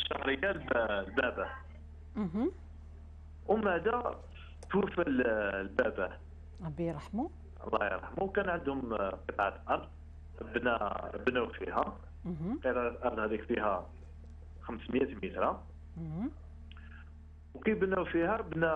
لباباه مهم. ومن بعد توفى ال- الباباه ربي يرحمه. الله يرحمه. كان عندهم قطعة أرض بنا بنوا فيها. مهم. قطعة الأرض هذيك فيها 500 متر. وكي بناو فيها بنا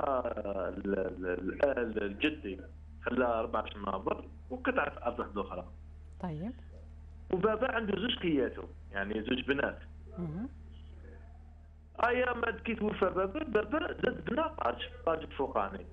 ال- ال- ال- الجدي. خلى أربع شنابر وقطعة أرض أخرى. طيب. وبابا عنده زوج خياته يعني زوج بنات. ايا ما كي توفى بابا بابا زاد بنا طاج طاج فوقاني.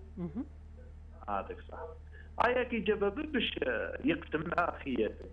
هذاك صح. ايا كي جا بابا باش يقسم مع خياته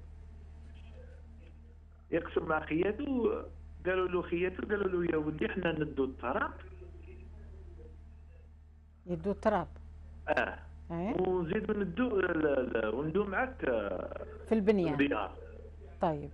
يقسم مع خياته قالوا له خياته قالوا له يا ولدي إحنا ندو التراب. يدو التراب. آه. إيه؟ ونزيدو ندو وندو معك آه، في البنيان الديار طيب.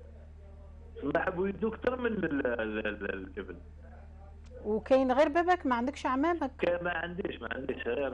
حبوا يدو أكثر من ال- ال- ال- الابن وكاين غير باباك؟ ما عندكش عمامك؟ ما عنديش ما عنديش غير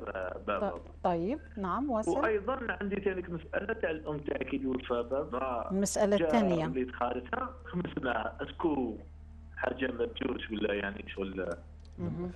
بابا. طيب نعم واصل وأيضا عندي ثاني مسألة تاع الأم تاعي كي توفى بابا. المسألة جا الثانية وليد خالتها خمس معاه أسكو حاجة ما تجوش ولا يعني شغل. مهم.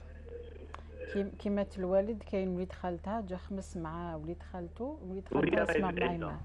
كي- كي مات الوالد كاين وليد خالتها جا خمس مع وليد خالته وليد معاي العدة. معاه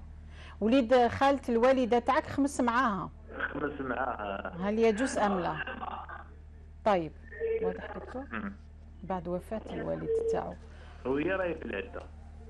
وليد خالة الوالدة تاعك خمس معاها. خمس معاه. هل يجوز أم لا؟ طيب واضح دكتور. بعد وفاة الوالد تاعو. وهي راهي في العدة.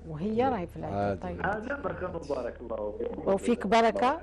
وهي راهي في العدة. طيب. هذا بركة مبارك الله فيك. وفيك بركة؟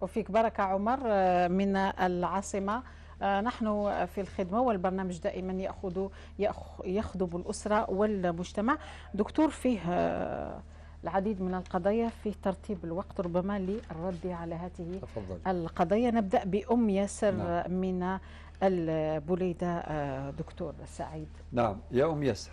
وفيك بركة عمر آه، من العاصمة. آه، نحن في الخدمة والبرنامج دائما يأخذ يأخ- يخدم الأسرة والمجتمع. دكتور فيه آه، العديد من القضايا فيه ترتيب الوقت ربما للرد على هذه تفضل. القضايا. نبدأ بأم ياسر نعم. من البليدة آه، دكتور سعيد. نعم. يا أم ياسر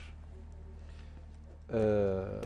آه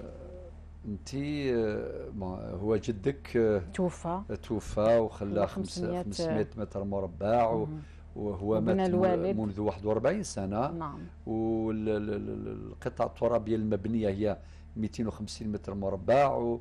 أنت آه هو جدك توفى. توفى وخلى خلى 500 500 500 متر مربع و-. وهو مات الوالد. منذ 41 سنة. نعم. والقطعة الترابية المبنية هي 250 متر مربع و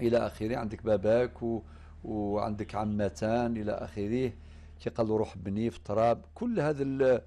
إلى آخره. عندك باباك و وعندك عمتان إلى آخره. كي قالوا روح بني في تراب. كل هذه ال-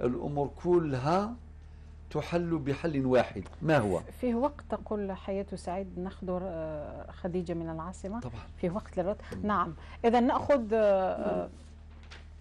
الأمور كلها تحل بحل واحد. ما هو؟ فيه وقت تقول حياة سعيد ناخذ آه، خديجة من العاصمة. طبعا. في وقت للرد. نعم. إذا نأخذ آه، آه،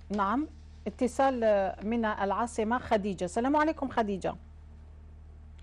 نعم. اتصال من العاصمة خديجة. السلام عليكم خديجة.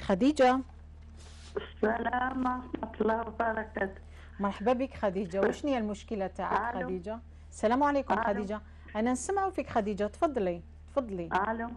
خديجة. السلام ورحمة الله وبركاته. مرحبا بك خديجة. وشنو هي المشكلة تاعك. خديجة؟ السلام عليكم ألو. خديجة. أنا نسمع فيك خديجة تفضلي تفضلي. ألو.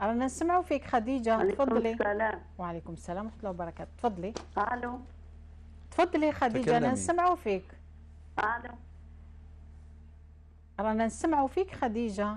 أنا نسمع فيك خديجة تفضلي. السلام. وعليكم السلام ورحمة الله وبركاته. تفضلي. ألو. تفضلي خديجة أنا. نسمع فيك. ألو. رانا نسمعوا فيك خديجة.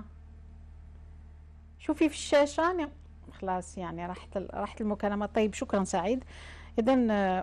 شوفي في الشاشة خلاص يعني راحت راحت المكالمة طيب شكرا سعيد إذا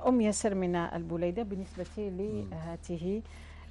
أم ياسر من البوليدة بالنسبة لهذه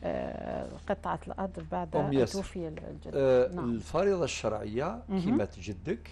آه، قطعة الأرض بعد أم. توفي الجد آه نعم. الفريضة الشرعية مهم. كي مات جدك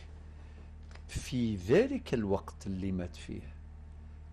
في ذلك الوقت اللي مات فيه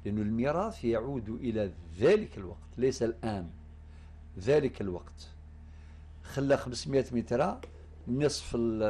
لأن الميراث يعود إلى ذلك الوقت ليس الآن ذلك الوقت خلى 500 متر نصف ال-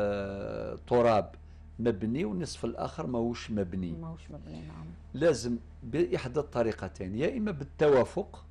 التراب مبني والنصف الآخر ماهوش مبني. ماهوش مبني نعم. لازم بإحدى الطريقتين يا إما بالتوافق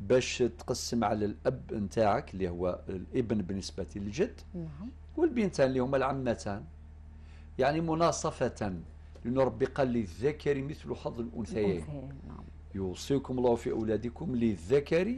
باش تقسم على الأب نتاعك اللي هو الابن بالنسبة للجد نعم. والبنتان اللي هما العمتان. يعني مناصفة لأن ربي قال للذكر مثل حظ الأنثيين. نعم. يوصيكم الله في أولادكم للذكر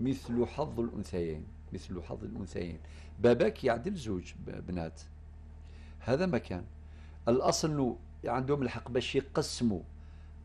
مثل حظ الأنثيين مثل حظ الأنثيين. باباك يعدل زوج بنات. هذا مكان. الأصل أنه عندهم الحق باش يقسموا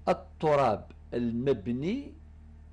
التراب المبني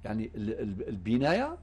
يعني ال- ال- البناية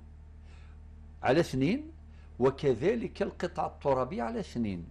على اثنين وكذلك القطعة الترابية على اثنين.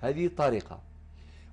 هذه طريقة.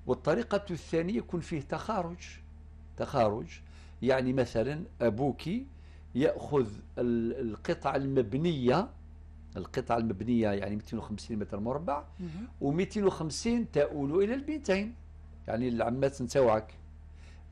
والطريقة الثانية يكون فيه تخارج. تخارج يعني مثلا أبوك يأخذ ال- القطعة المبنية القطعة المبنية يعني 250 متر مربع مهم. و250 تؤول إلى البنتين يعني العمات نتاوعك.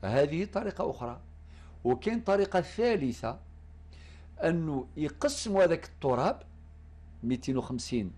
هذه طريقة أخرى. وكاين طريقة ثالثة أنه يقسموا هذاك التراب 250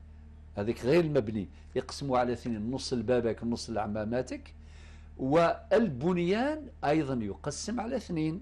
هذاك غير المبني يقسموا على اثنين نص لبابك نص لعماماتك والبنيان أيضا يقسم على اثنين.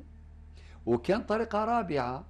وكان طريقة رابعة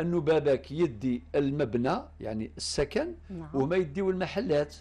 أنه بابك يدي المبنى يعني السكن نعم. وما يديو المحلات.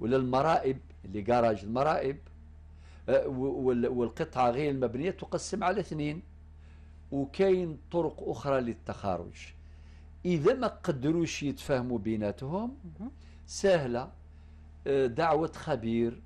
ولا المرائب اللي جراج المرائب. آه، و- وال- والقطعة غير المبنية تقسم على اثنين. وكاين طرق أخرى للتخارج. إذا ما قدروش يتفاهموا بيناتهم مهم. سهلة. آه، دعوة خبير.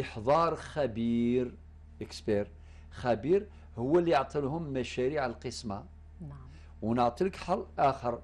إحضار خبير إكسبير خبير هو اللي يعطي لهم مشاريع القسمة. نعم. ونعطي لك حل آخر.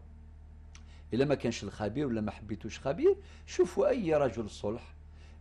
إلا ما كانش الخبير ولا ما حبيتوش خبير شوفوا أي رجل صلح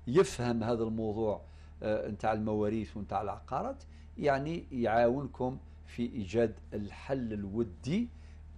يفهم هذا الموضوع آه، نتاع المواريث ونتاع العقارات يعني يعاونكم في إيجاد الحل الودي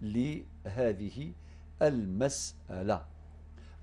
لهذه المسألة.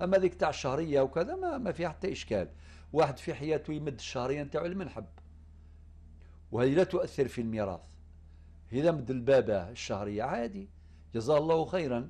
أما ذيك تاع الشهرية وكذا ما, ما فيها حتى إشكال. واحد في حياته يمد الشهرية نتاعو المنحب وهذه لا تؤثر في الميراث. إذا مد البابة الشهرية. عادي. جزاه الله خيرا.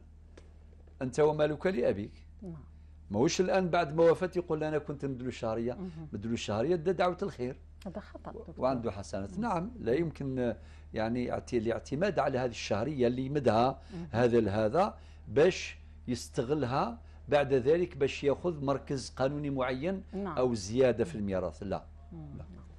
أنت ومالك لأبيك. نعم. ماهوش الآن بعد ما وفات يقول أنا كنت مدلو الشهرية. مدلو الشهرية ده دعوة الخير. هذا خطأ. وعنده حسنات. نعم. لا يمكن يعني اعت- الاعتماد على هذه الشهرية اللي يمدها. هذا لهذا باش يستغلها بعد ذلك باش يأخذ مركز قانوني معين نعم. أو زيادة في الميراث. لا. مم.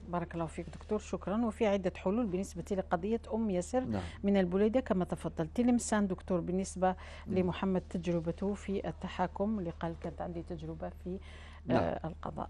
بارك الله فيك دكتور شكرا. وفي عدة حلول بالنسبة لقضية أم ياسر نعم. من البليدة كما تفضلت لمسان دكتور بالنسبة لمحمد تجربته في التحاكم اللي قال كانت عندي تجربة في نعم. آه القضاء.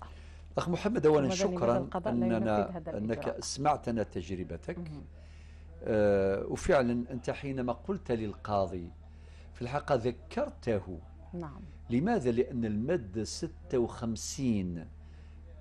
أخ محمد أولا شكرا أننا أنك؟ سمعتنا تجربتك. آه، وفعلا أنت حينما قلت للقاضي في الحقيقة ذكرته. نعم. لماذا؟ لأن المادة 56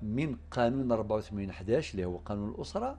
من قانون 84 11 اللي هو قانون الأسرة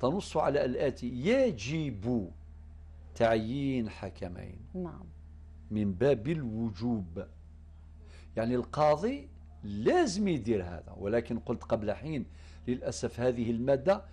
تنص على الآتي يجب تعيين حكمين. نعم. من باب الوجوب. يعني القاضي لازم يدير هذا ولكن قلت قبل حين للأسف هذه المادة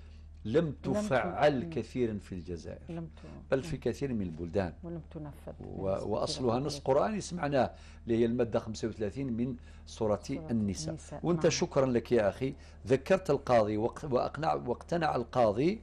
لم تفعل. كثيرا في الجزائر لم. بل في كثير من البلدان. ولم تنفذ وأصلها نص. قرآني سمعناه اللي هي المادة 35 من سورة النساء. وأنت نعم. شكرا لك يا أخي. ذكرت القاضي وأقنع واقتنع القاضي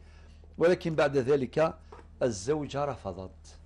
ولكن بعد ذلك الزوجة رفضت.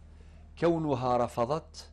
كونها رفضت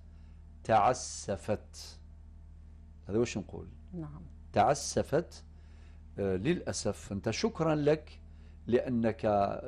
تعسفت. هذا وش نقول؟ نعم. تعسفت. آه، للأسف. أنت شكرا لك. لأنك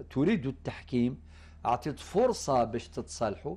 تريد التحكيم أعطيت فرصة باش تتصالحوا.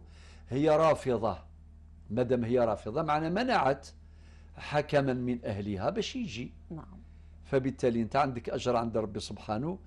هي رافضة. مادام هي رافضة معنا منعت حكما من أهلها باش يجي. نعم. فبالتالي أنت عندك أجر عند ربي سبحانه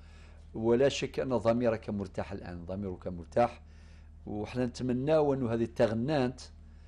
ولا شك أن ضميرك مرتاح الآن. ضميرك مرتاح وحنا نتمناو أنه هذه التغنات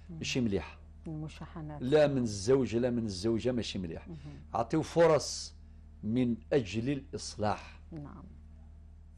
ماشي مليحة. المشاحنات. لا من الزوج لا من الزوجة ماشي مليح. أعطيو فرص من أجل الإصلاح. نعم.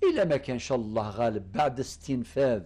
إلى ما كان شاء الله غالب بعد استنفاذ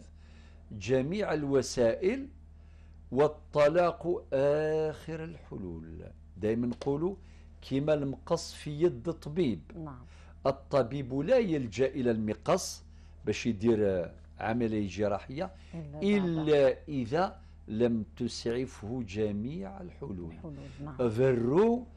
جميع الوسائل والطلاق آخر الحلول. دائما نقولوا كما المقص في يد الطبيب. نعم. الطبيب لا يلجأ إلى المقص باش يدير عملية جراحية إلا, إذا لم تسعفه جميع الحلول. الحلول نعم. فرو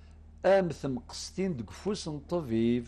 آمث مقصتين دقفوس طبيب.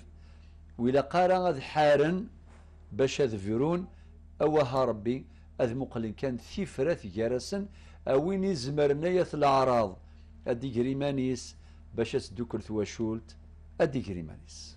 ولا قارا غاد حارن باش هذ فيرون أوها ربي أذ مقلن كان ثفرات جارسن أوين يزمرنا الاعراض أدي كريمانيس باش تدوكر ثواشولت أدي كريمانيس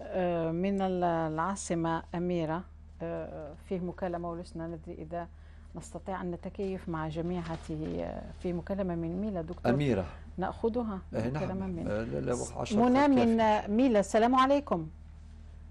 آه، من ال- العاصمة أميرة آه، فيه مكالمة ولسنا ندري إذا نستطيع أن نتكيف مع جميع هذه آه، في مكالمة من ميلا. دكتور أميرة. نأخذها آه مكالمة نعم من لا لا عشرة منى من ميلا. السلام عليكم.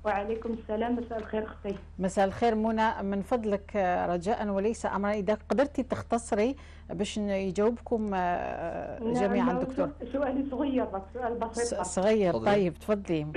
وعليكم السلام. مساء الخير أختي. مساء الخير منى. من فضلك آه، رجاء وليس أمرا. إذا قدرتي تختصري باش يجاوبكم آه، جميعا نعم، دكتور. سؤالي صغير بس سؤال بسيط بس. صغير. طيب تفضلي.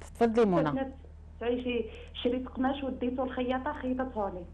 تفضلي منى. تعيشي شريت قماش وديته الخياطه خيطته لي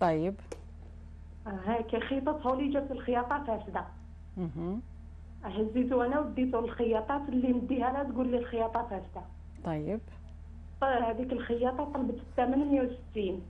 طيب. آه، هاك خيطته لي جات الخياطة فاسدة. مهم. هزيته أنا وديته للخياطات اللي نديها لها تقول لي الخياطة فاسدة. طيب. هذيك الخياطة طلبت الثمن 160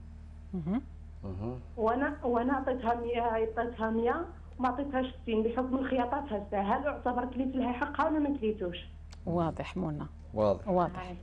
مهم. أها. وأنا وأنا عطيتها 100 عطيتها 100 وما عطيتهاش 60 بحكم الخياطات هسه هل اعتبر كليت لها حقها ولا ما كليتوش؟ واضح منى واضح. واضح.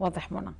واضح منى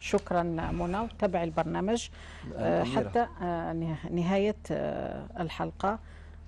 شكرا منى وتابع البرنامج. آه،. حتى آه، نه- نهاية آه، الحلقة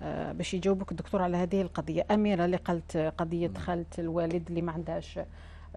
آه، باش يجاوبك الدكتور على هذه القضية. أميرة اللي قالت قضية خالة الوالد اللي ما عندهاش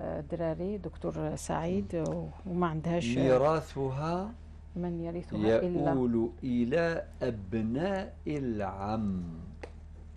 دراري دكتور سعيد وما عندهاش ميراثها من يرثها يؤول إلى أبناء العم.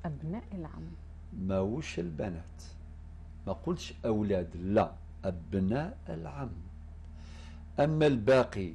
أبناء العم. ماوش البنات؟ ما قلتش أولاد لا أبناء العم. أما الباقي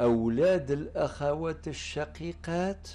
أولاد الأخوات الشقيقات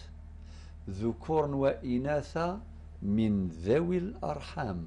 ذكور وإناثا من ذوي الأرحام.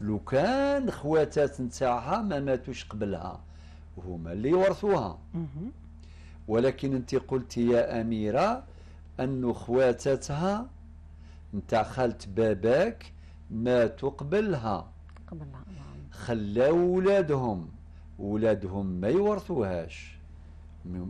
لو كان خواتات نتاعها ما ماتوش قبلها هما اللي يورثوها. مهم. ولكن انت قلت يا أميرة أن خواتاتها نتاع خالة باباك ماتوا قبلها. قبلها نعم. خلاو ولادهم. ولادهم ما يورثوهاش.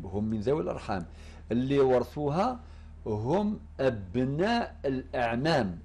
هم من ذوي الأرحام. اللي ورثوها هم أبناء الأعمام.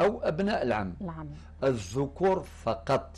أو أبناء العم. العم. الذكور فقط.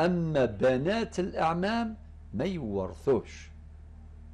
أما بنات الأعمام ما يورثوش.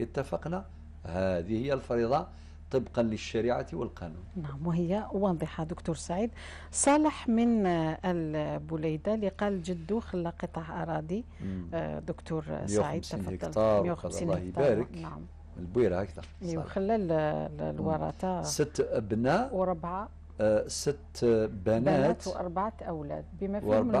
اتفقنا؟ هذه هي الفريضة طبقا للشريعة والقانون. نعم وهي واضحة دكتور سعيد. صالح من البليدة اللي قال جده خلى قطع أراضي. مم. آه، دكتور 150 سعيد تفضل. هكتار 150 الله يبارك. نعم. البويرة هكذا. أيوة، صح. خلى ال- ال- الورثة. ست أبناء. وربعة آه، ست بنات بنات وأربعة أولاد بما فيهم وأربع,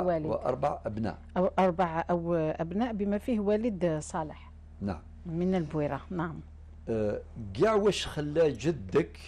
الوالد. وأربع أبناء. أو أربعة أو أبناء بما فيه والد صالح. نعم. من البويرة. نعم. آه، كاع واش خلى جدك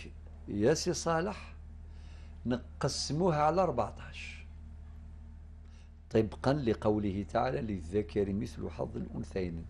يا سي صالح؟ نقسموها على 14 طبقا لقوله تعالى للذكر مثل حظ الأنثيين.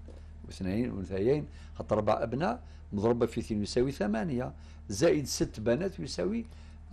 واثنين الأنثيين خاطر أربع أبناء مضروبة في اثنين يساوي ثمانية. زائد ست بنات يساوي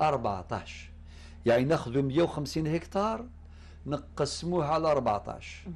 14 يعني ناخذ 150 هكتار نقسموها على 14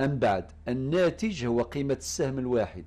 أم بعد الناتج هو قيمة السهم الواحد.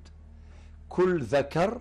كل ذكر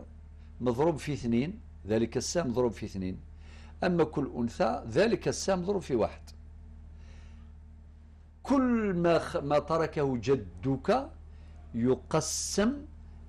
مضروب في اثنين ذلك السهم مضروب في اثنين. أما كل أنثى ذلك السهم مضروب في واحد. كل ما, خ... ما تركه جدك يقسم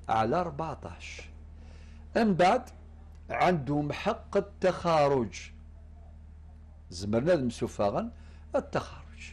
على 14 أم بعد عندهم حق التخارج. زمرنا المسفاغا التخارج.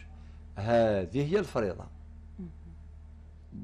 هذه هي الفريضة.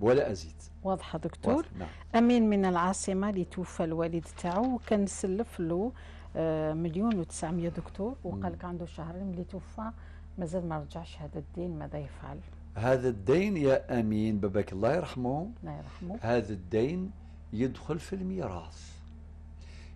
ولا أزيد. واضحة دكتور؟ واضح، نعم. أمين من العاصمة اللي توفى الوالد تاعو. وكان سلف له آه، مليون وتسعمية دكتور. وقال لك عنده شهرين اللي توفى. مازال ما رجعش هذا الدين ماذا يفعل؟ هذا الدين يا أمين باباك الله يرحمه. الله يرحمه. هذا الدين يدخل في الميراث.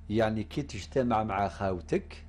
يعني كي تجتمع مع خاوتك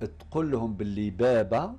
تقول لهم باللي بابا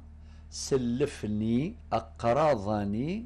سلفني أقراضني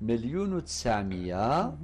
مليون وتسعمية.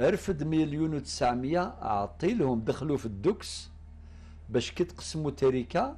ارفد مليون وتسعمية أعطي لهم دخلوا في الدكس. باش كي تقسموا تركة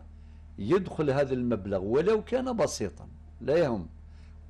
يدخل هذا المبلغ ولو كان بسيطا لا يهم.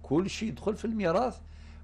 كل شيء يدخل في الميراث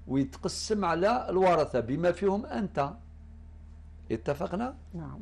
ويتقسم على الورثة بما فيهم أنت. اتفقنا؟ نعم.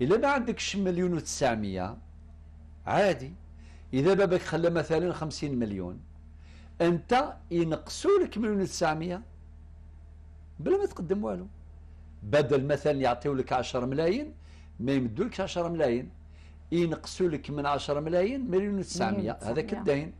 إذا ما عندكش مليون وتسعمية عادي. إذا بابك خلى مثلا خمسين مليون أنت ينقصوا لك مليون وتسعمية بلا ما تقدم والو. بدل مثلا يعطيو لك عشر ملايين ما يمدوا لك عشر ملايين. ينقصوا لك من عشر ملايين مليون وتسعمية. هذاك وتسعمية. الدين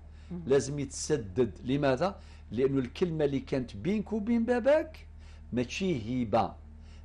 لازم يتسدد. لماذا؟ لأنه الكلمة اللي كانت بينك وبين باباك ماشي هبة.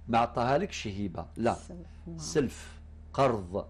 ما عطاها لكش هبة لا. سلف، نعم. سلف. قرض.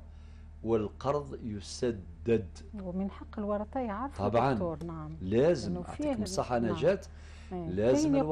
والقرض يسدد. ومن حق الورثة يعرفوا طبعاً. دكتور نعم. لازم. الصحة نعم. نجاة إيه. لازم لك الورثة-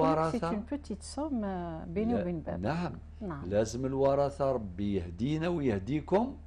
آه، بيني وبين بابا نعم. نعم. لازم الورثة ربي يهدينا ويهديكم.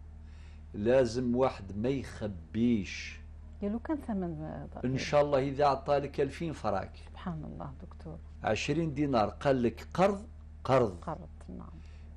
لازم واحد ما يخبيش. لو كان ثمن ضئيل. إن شاء الله إذا عطى لك 2000 فراك. سبحان الله دكتور. 20 دينار. قال لك قرض قرض. قرض. نعم.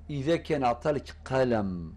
إذا كان عطى لك قلم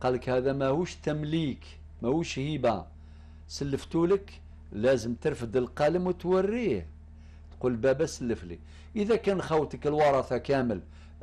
قال لك هذا ماهوش تمليك ماهوش هبه سلفتو لك لازم ترفد القلم وتوريه. تقول بابا سلف لي. إذا كان خوتك الورثه كامل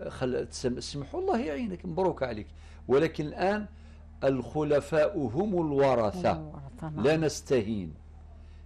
خل سمحوا الله يعينك مبروك عليك. ولكن الآن الخلفاء هم الورثة الورثة، نعم. لا نستهين. ما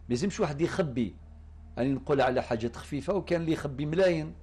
يلزمش واحد يخبي. أنا نقول على حاجة خفيفة وكان اللي يخبي ملايين.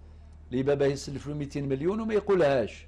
اللي بابا يسلف له 200 مليون وما يقولهاش.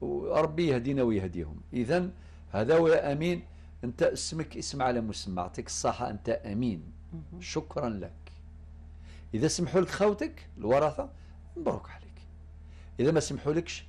وربي يهدينا ويهديهم. إذا هذا هو أمين. أنت اسمك اسم على مسمى. أعطيك الصحة. أنت أمين. مهم. شكرا لك. إذا سمحوا لك خوتك الورثة مبروك عليك. إذا ما سمحوا لكش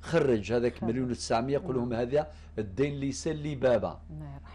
خرج هذاك. مليون وتسعمية. قول لهم هذا الدين ليس لي بابا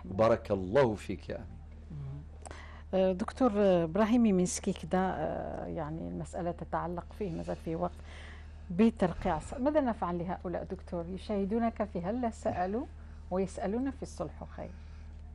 بارك الله فيك يا أمين. آه، دكتور ابراهيمي منسكي كده آه، يعني المسألة تتعلق فيه مازال في وقت بترقيع ماذا نفعل لهؤلاء دكتور؟ يشاهدونك في هلا سألوا ويسألون في الصلح خير.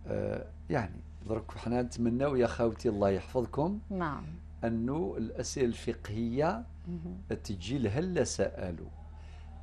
آه يعني درك حنا نتمناو يا خاوتي الله يحفظكم نعم. أنه الأسئلة الفقهية مهم. تجي لهلا سألوا.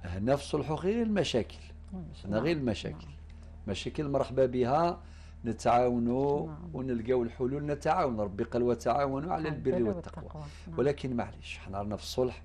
هنا في الصلح غير المشاكل. هنا غير المشاكل. مشاكل مرحبا بها. نتعاونوا نعم. ونلقاو الحلول نتعاون ربي قال وتعاونوا على على البر والتقوى نعم. ولكن معليش حنا رانا في الصلح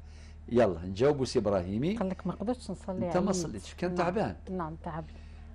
يلا نجاوبوا سي إبراهيمي قال لك ما قدرتش نصلي أنت ما. صليتش كان نعم. تعبان نعم تعب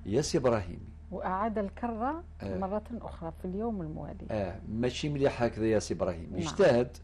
يا سي إبراهيمي وأعاد الكرة آه. مرة أخرى في اليوم الموالي آه ماشي مليح هكذا يا سي إبراهيم نعم. اجتهد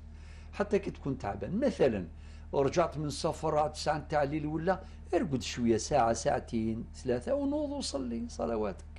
حتى كي تكون تعبان مثلا ورجعت من السفر على 9 تاع الليل ولا ارقد شوية ساعة ساعتين ثلاثة ونوض وصلي صلواتك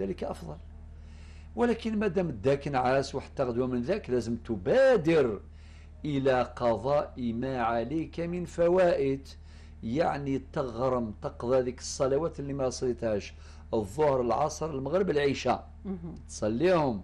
ذلك أفضل. ولكن ما دام داك نعاس وحتى غدوة من ذاك لازم تبادر إلى قضاء ما عليك من فوائد. يعني تغرم تقضى هذيك الصلوات اللي ما صليتهاش. الظهر العصر المغرب العشاء. تصليهم.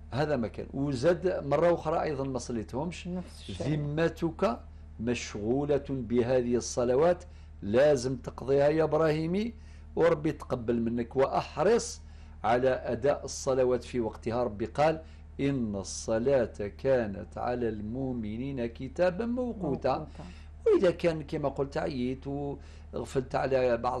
هذا مكان وزاد مرة أخرى أيضا ما صليتهمش. ذمتك مشغولة بهذه الصلوات. لازم تقضيها يا إبراهيمي. وربي تقبل منك وأحرص على أداء الصلوات في وقتها. ربي قال إن الصلاة كانت على المؤمنين كتابا موقوتا. موقوتا. وإذا كان كما قلت عييت وغفلت على بعض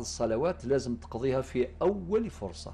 الصلوات لازم تقضيها في أول فرصة.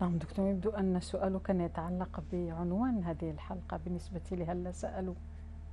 نعم دكتور يبدو أن سؤالك كان يتعلق بعنوان هذه الحلقة بالنسبة لهلا سألوا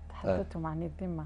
تحدثتم عن الذمة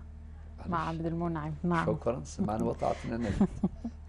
مع عبد المنعم. نعم. شكرا. سمعنا وطاعتنا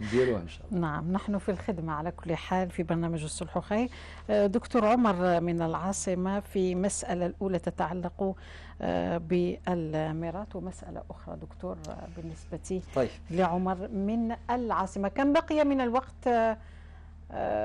نديروها إن شاء الله. نعم. نحن في الخدمة على كل حال في برنامج الصلح خير. آه، دكتور عمر من العاصمة في مسألة الأولى تتعلق آه، بالميراث ومسألة أخرى دكتور آه، بالنسبة طيب. لعمر من العاصمة. كم بقي من الوقت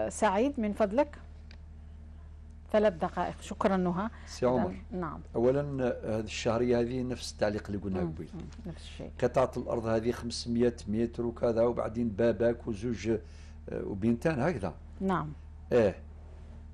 سعيد من فضلك؟ ثلاث دقائق. شكرا نهى. سي عمر نعم. اولا هذه الشهرية هذه نفس التعليق اللي قلنا مم، قبيل مم، نفس الشيء. قطعة الأرض هذه 500 متر وكذا وبعدين باباك وزوج آه، وبنتان هكذا. نعم. إيه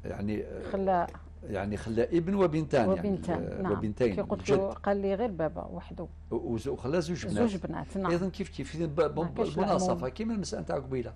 يعني آه، خلا يعني خلى ابن وبنتان وبنتان يعني آه، نعم. وبنتين كي قلت له قال لي غير بابا وحده. وخلى زوج بنات. زوج بنات نعم. أيضا كيف كيف؟ بالمناصفه العموم. كيما المسألة تاع قبيلة.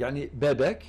يعني باباك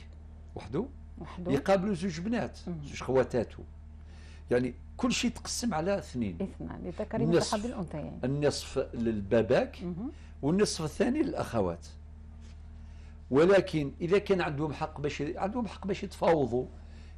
وحده وحده يقابلوا زوج بنات. زوج خواتاته يعني كل شيء تقسم على اثنين إثنان للذكر مثل. حظ الأنثيين النصف للباباك. والنصف الثاني للأخوات ولكن إذا كان عندهم حق باش عندهم حق باش يتفاوضوا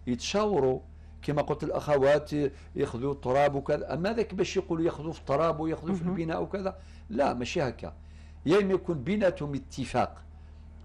يتشاوروا كما قلت الأخوات يأخذوا التراب وكذا أما ذاك باش يقولوا يأخذوا في التراب ويأخذوا في. البناء وكذا لا ماشي هكا يا إما يكون بيناتهم اتفاق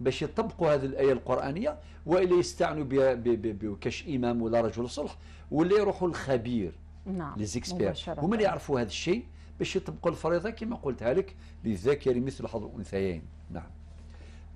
باش يطبقوا هذه الآية القرآنية والا يستعنوا بكاش إمام ولا رجل صلح ولا يروحوا للخبير نعم لي زيكسبير مباشرة. هما اللي يعرفوا هذا الشيء باش يطبقوا الفريضة كما قلتها لك للذكر مثل حظ الأنثيين نعم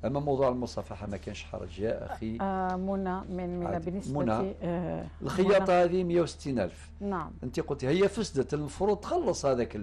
أما موضوع المصافحه ما كانش حرج يا أخي آه منى من من عادي. بالنسبة منى. آه منى. الخياطة هذه 160 ألف نعم أنت قلتي هي فسدت المفروض تخلص هذاك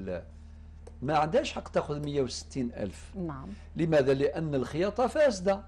ما عندهاش حق تاخذ 160 ألف. نعم. لماذا؟ لأن الخياطة فاسدة.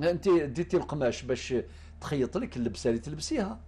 أنت ديتي القماش باش تخيط لك اللبسة اللي تلبسيها.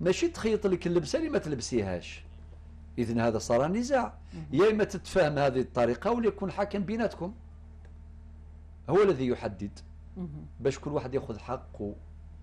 ماشي تخيط لك اللبسة اللي ما تلبسيهاش. اذا هذا صار نزاع. يا إما تتفاهم هذه الطريقة ولا يكون حاكم بيناتكم. هو الذي يحدد. باش كل واحد يأخذ حقه.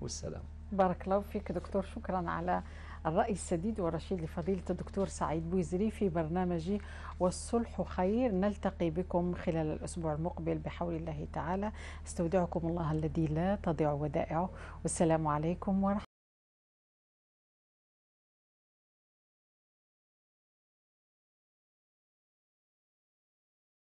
والسلام. بارك الله فيك دكتور. شكرا على الرأي السديد والرشيد لفضيلة الدكتور سعيد بوزري في برنامج والصلح خير. نلتقي بكم خلال الأسبوع المقبل بحول الله تعالى. استودعكم الله الذي لا تضيع ودائعه. والسلام عليكم ورحمة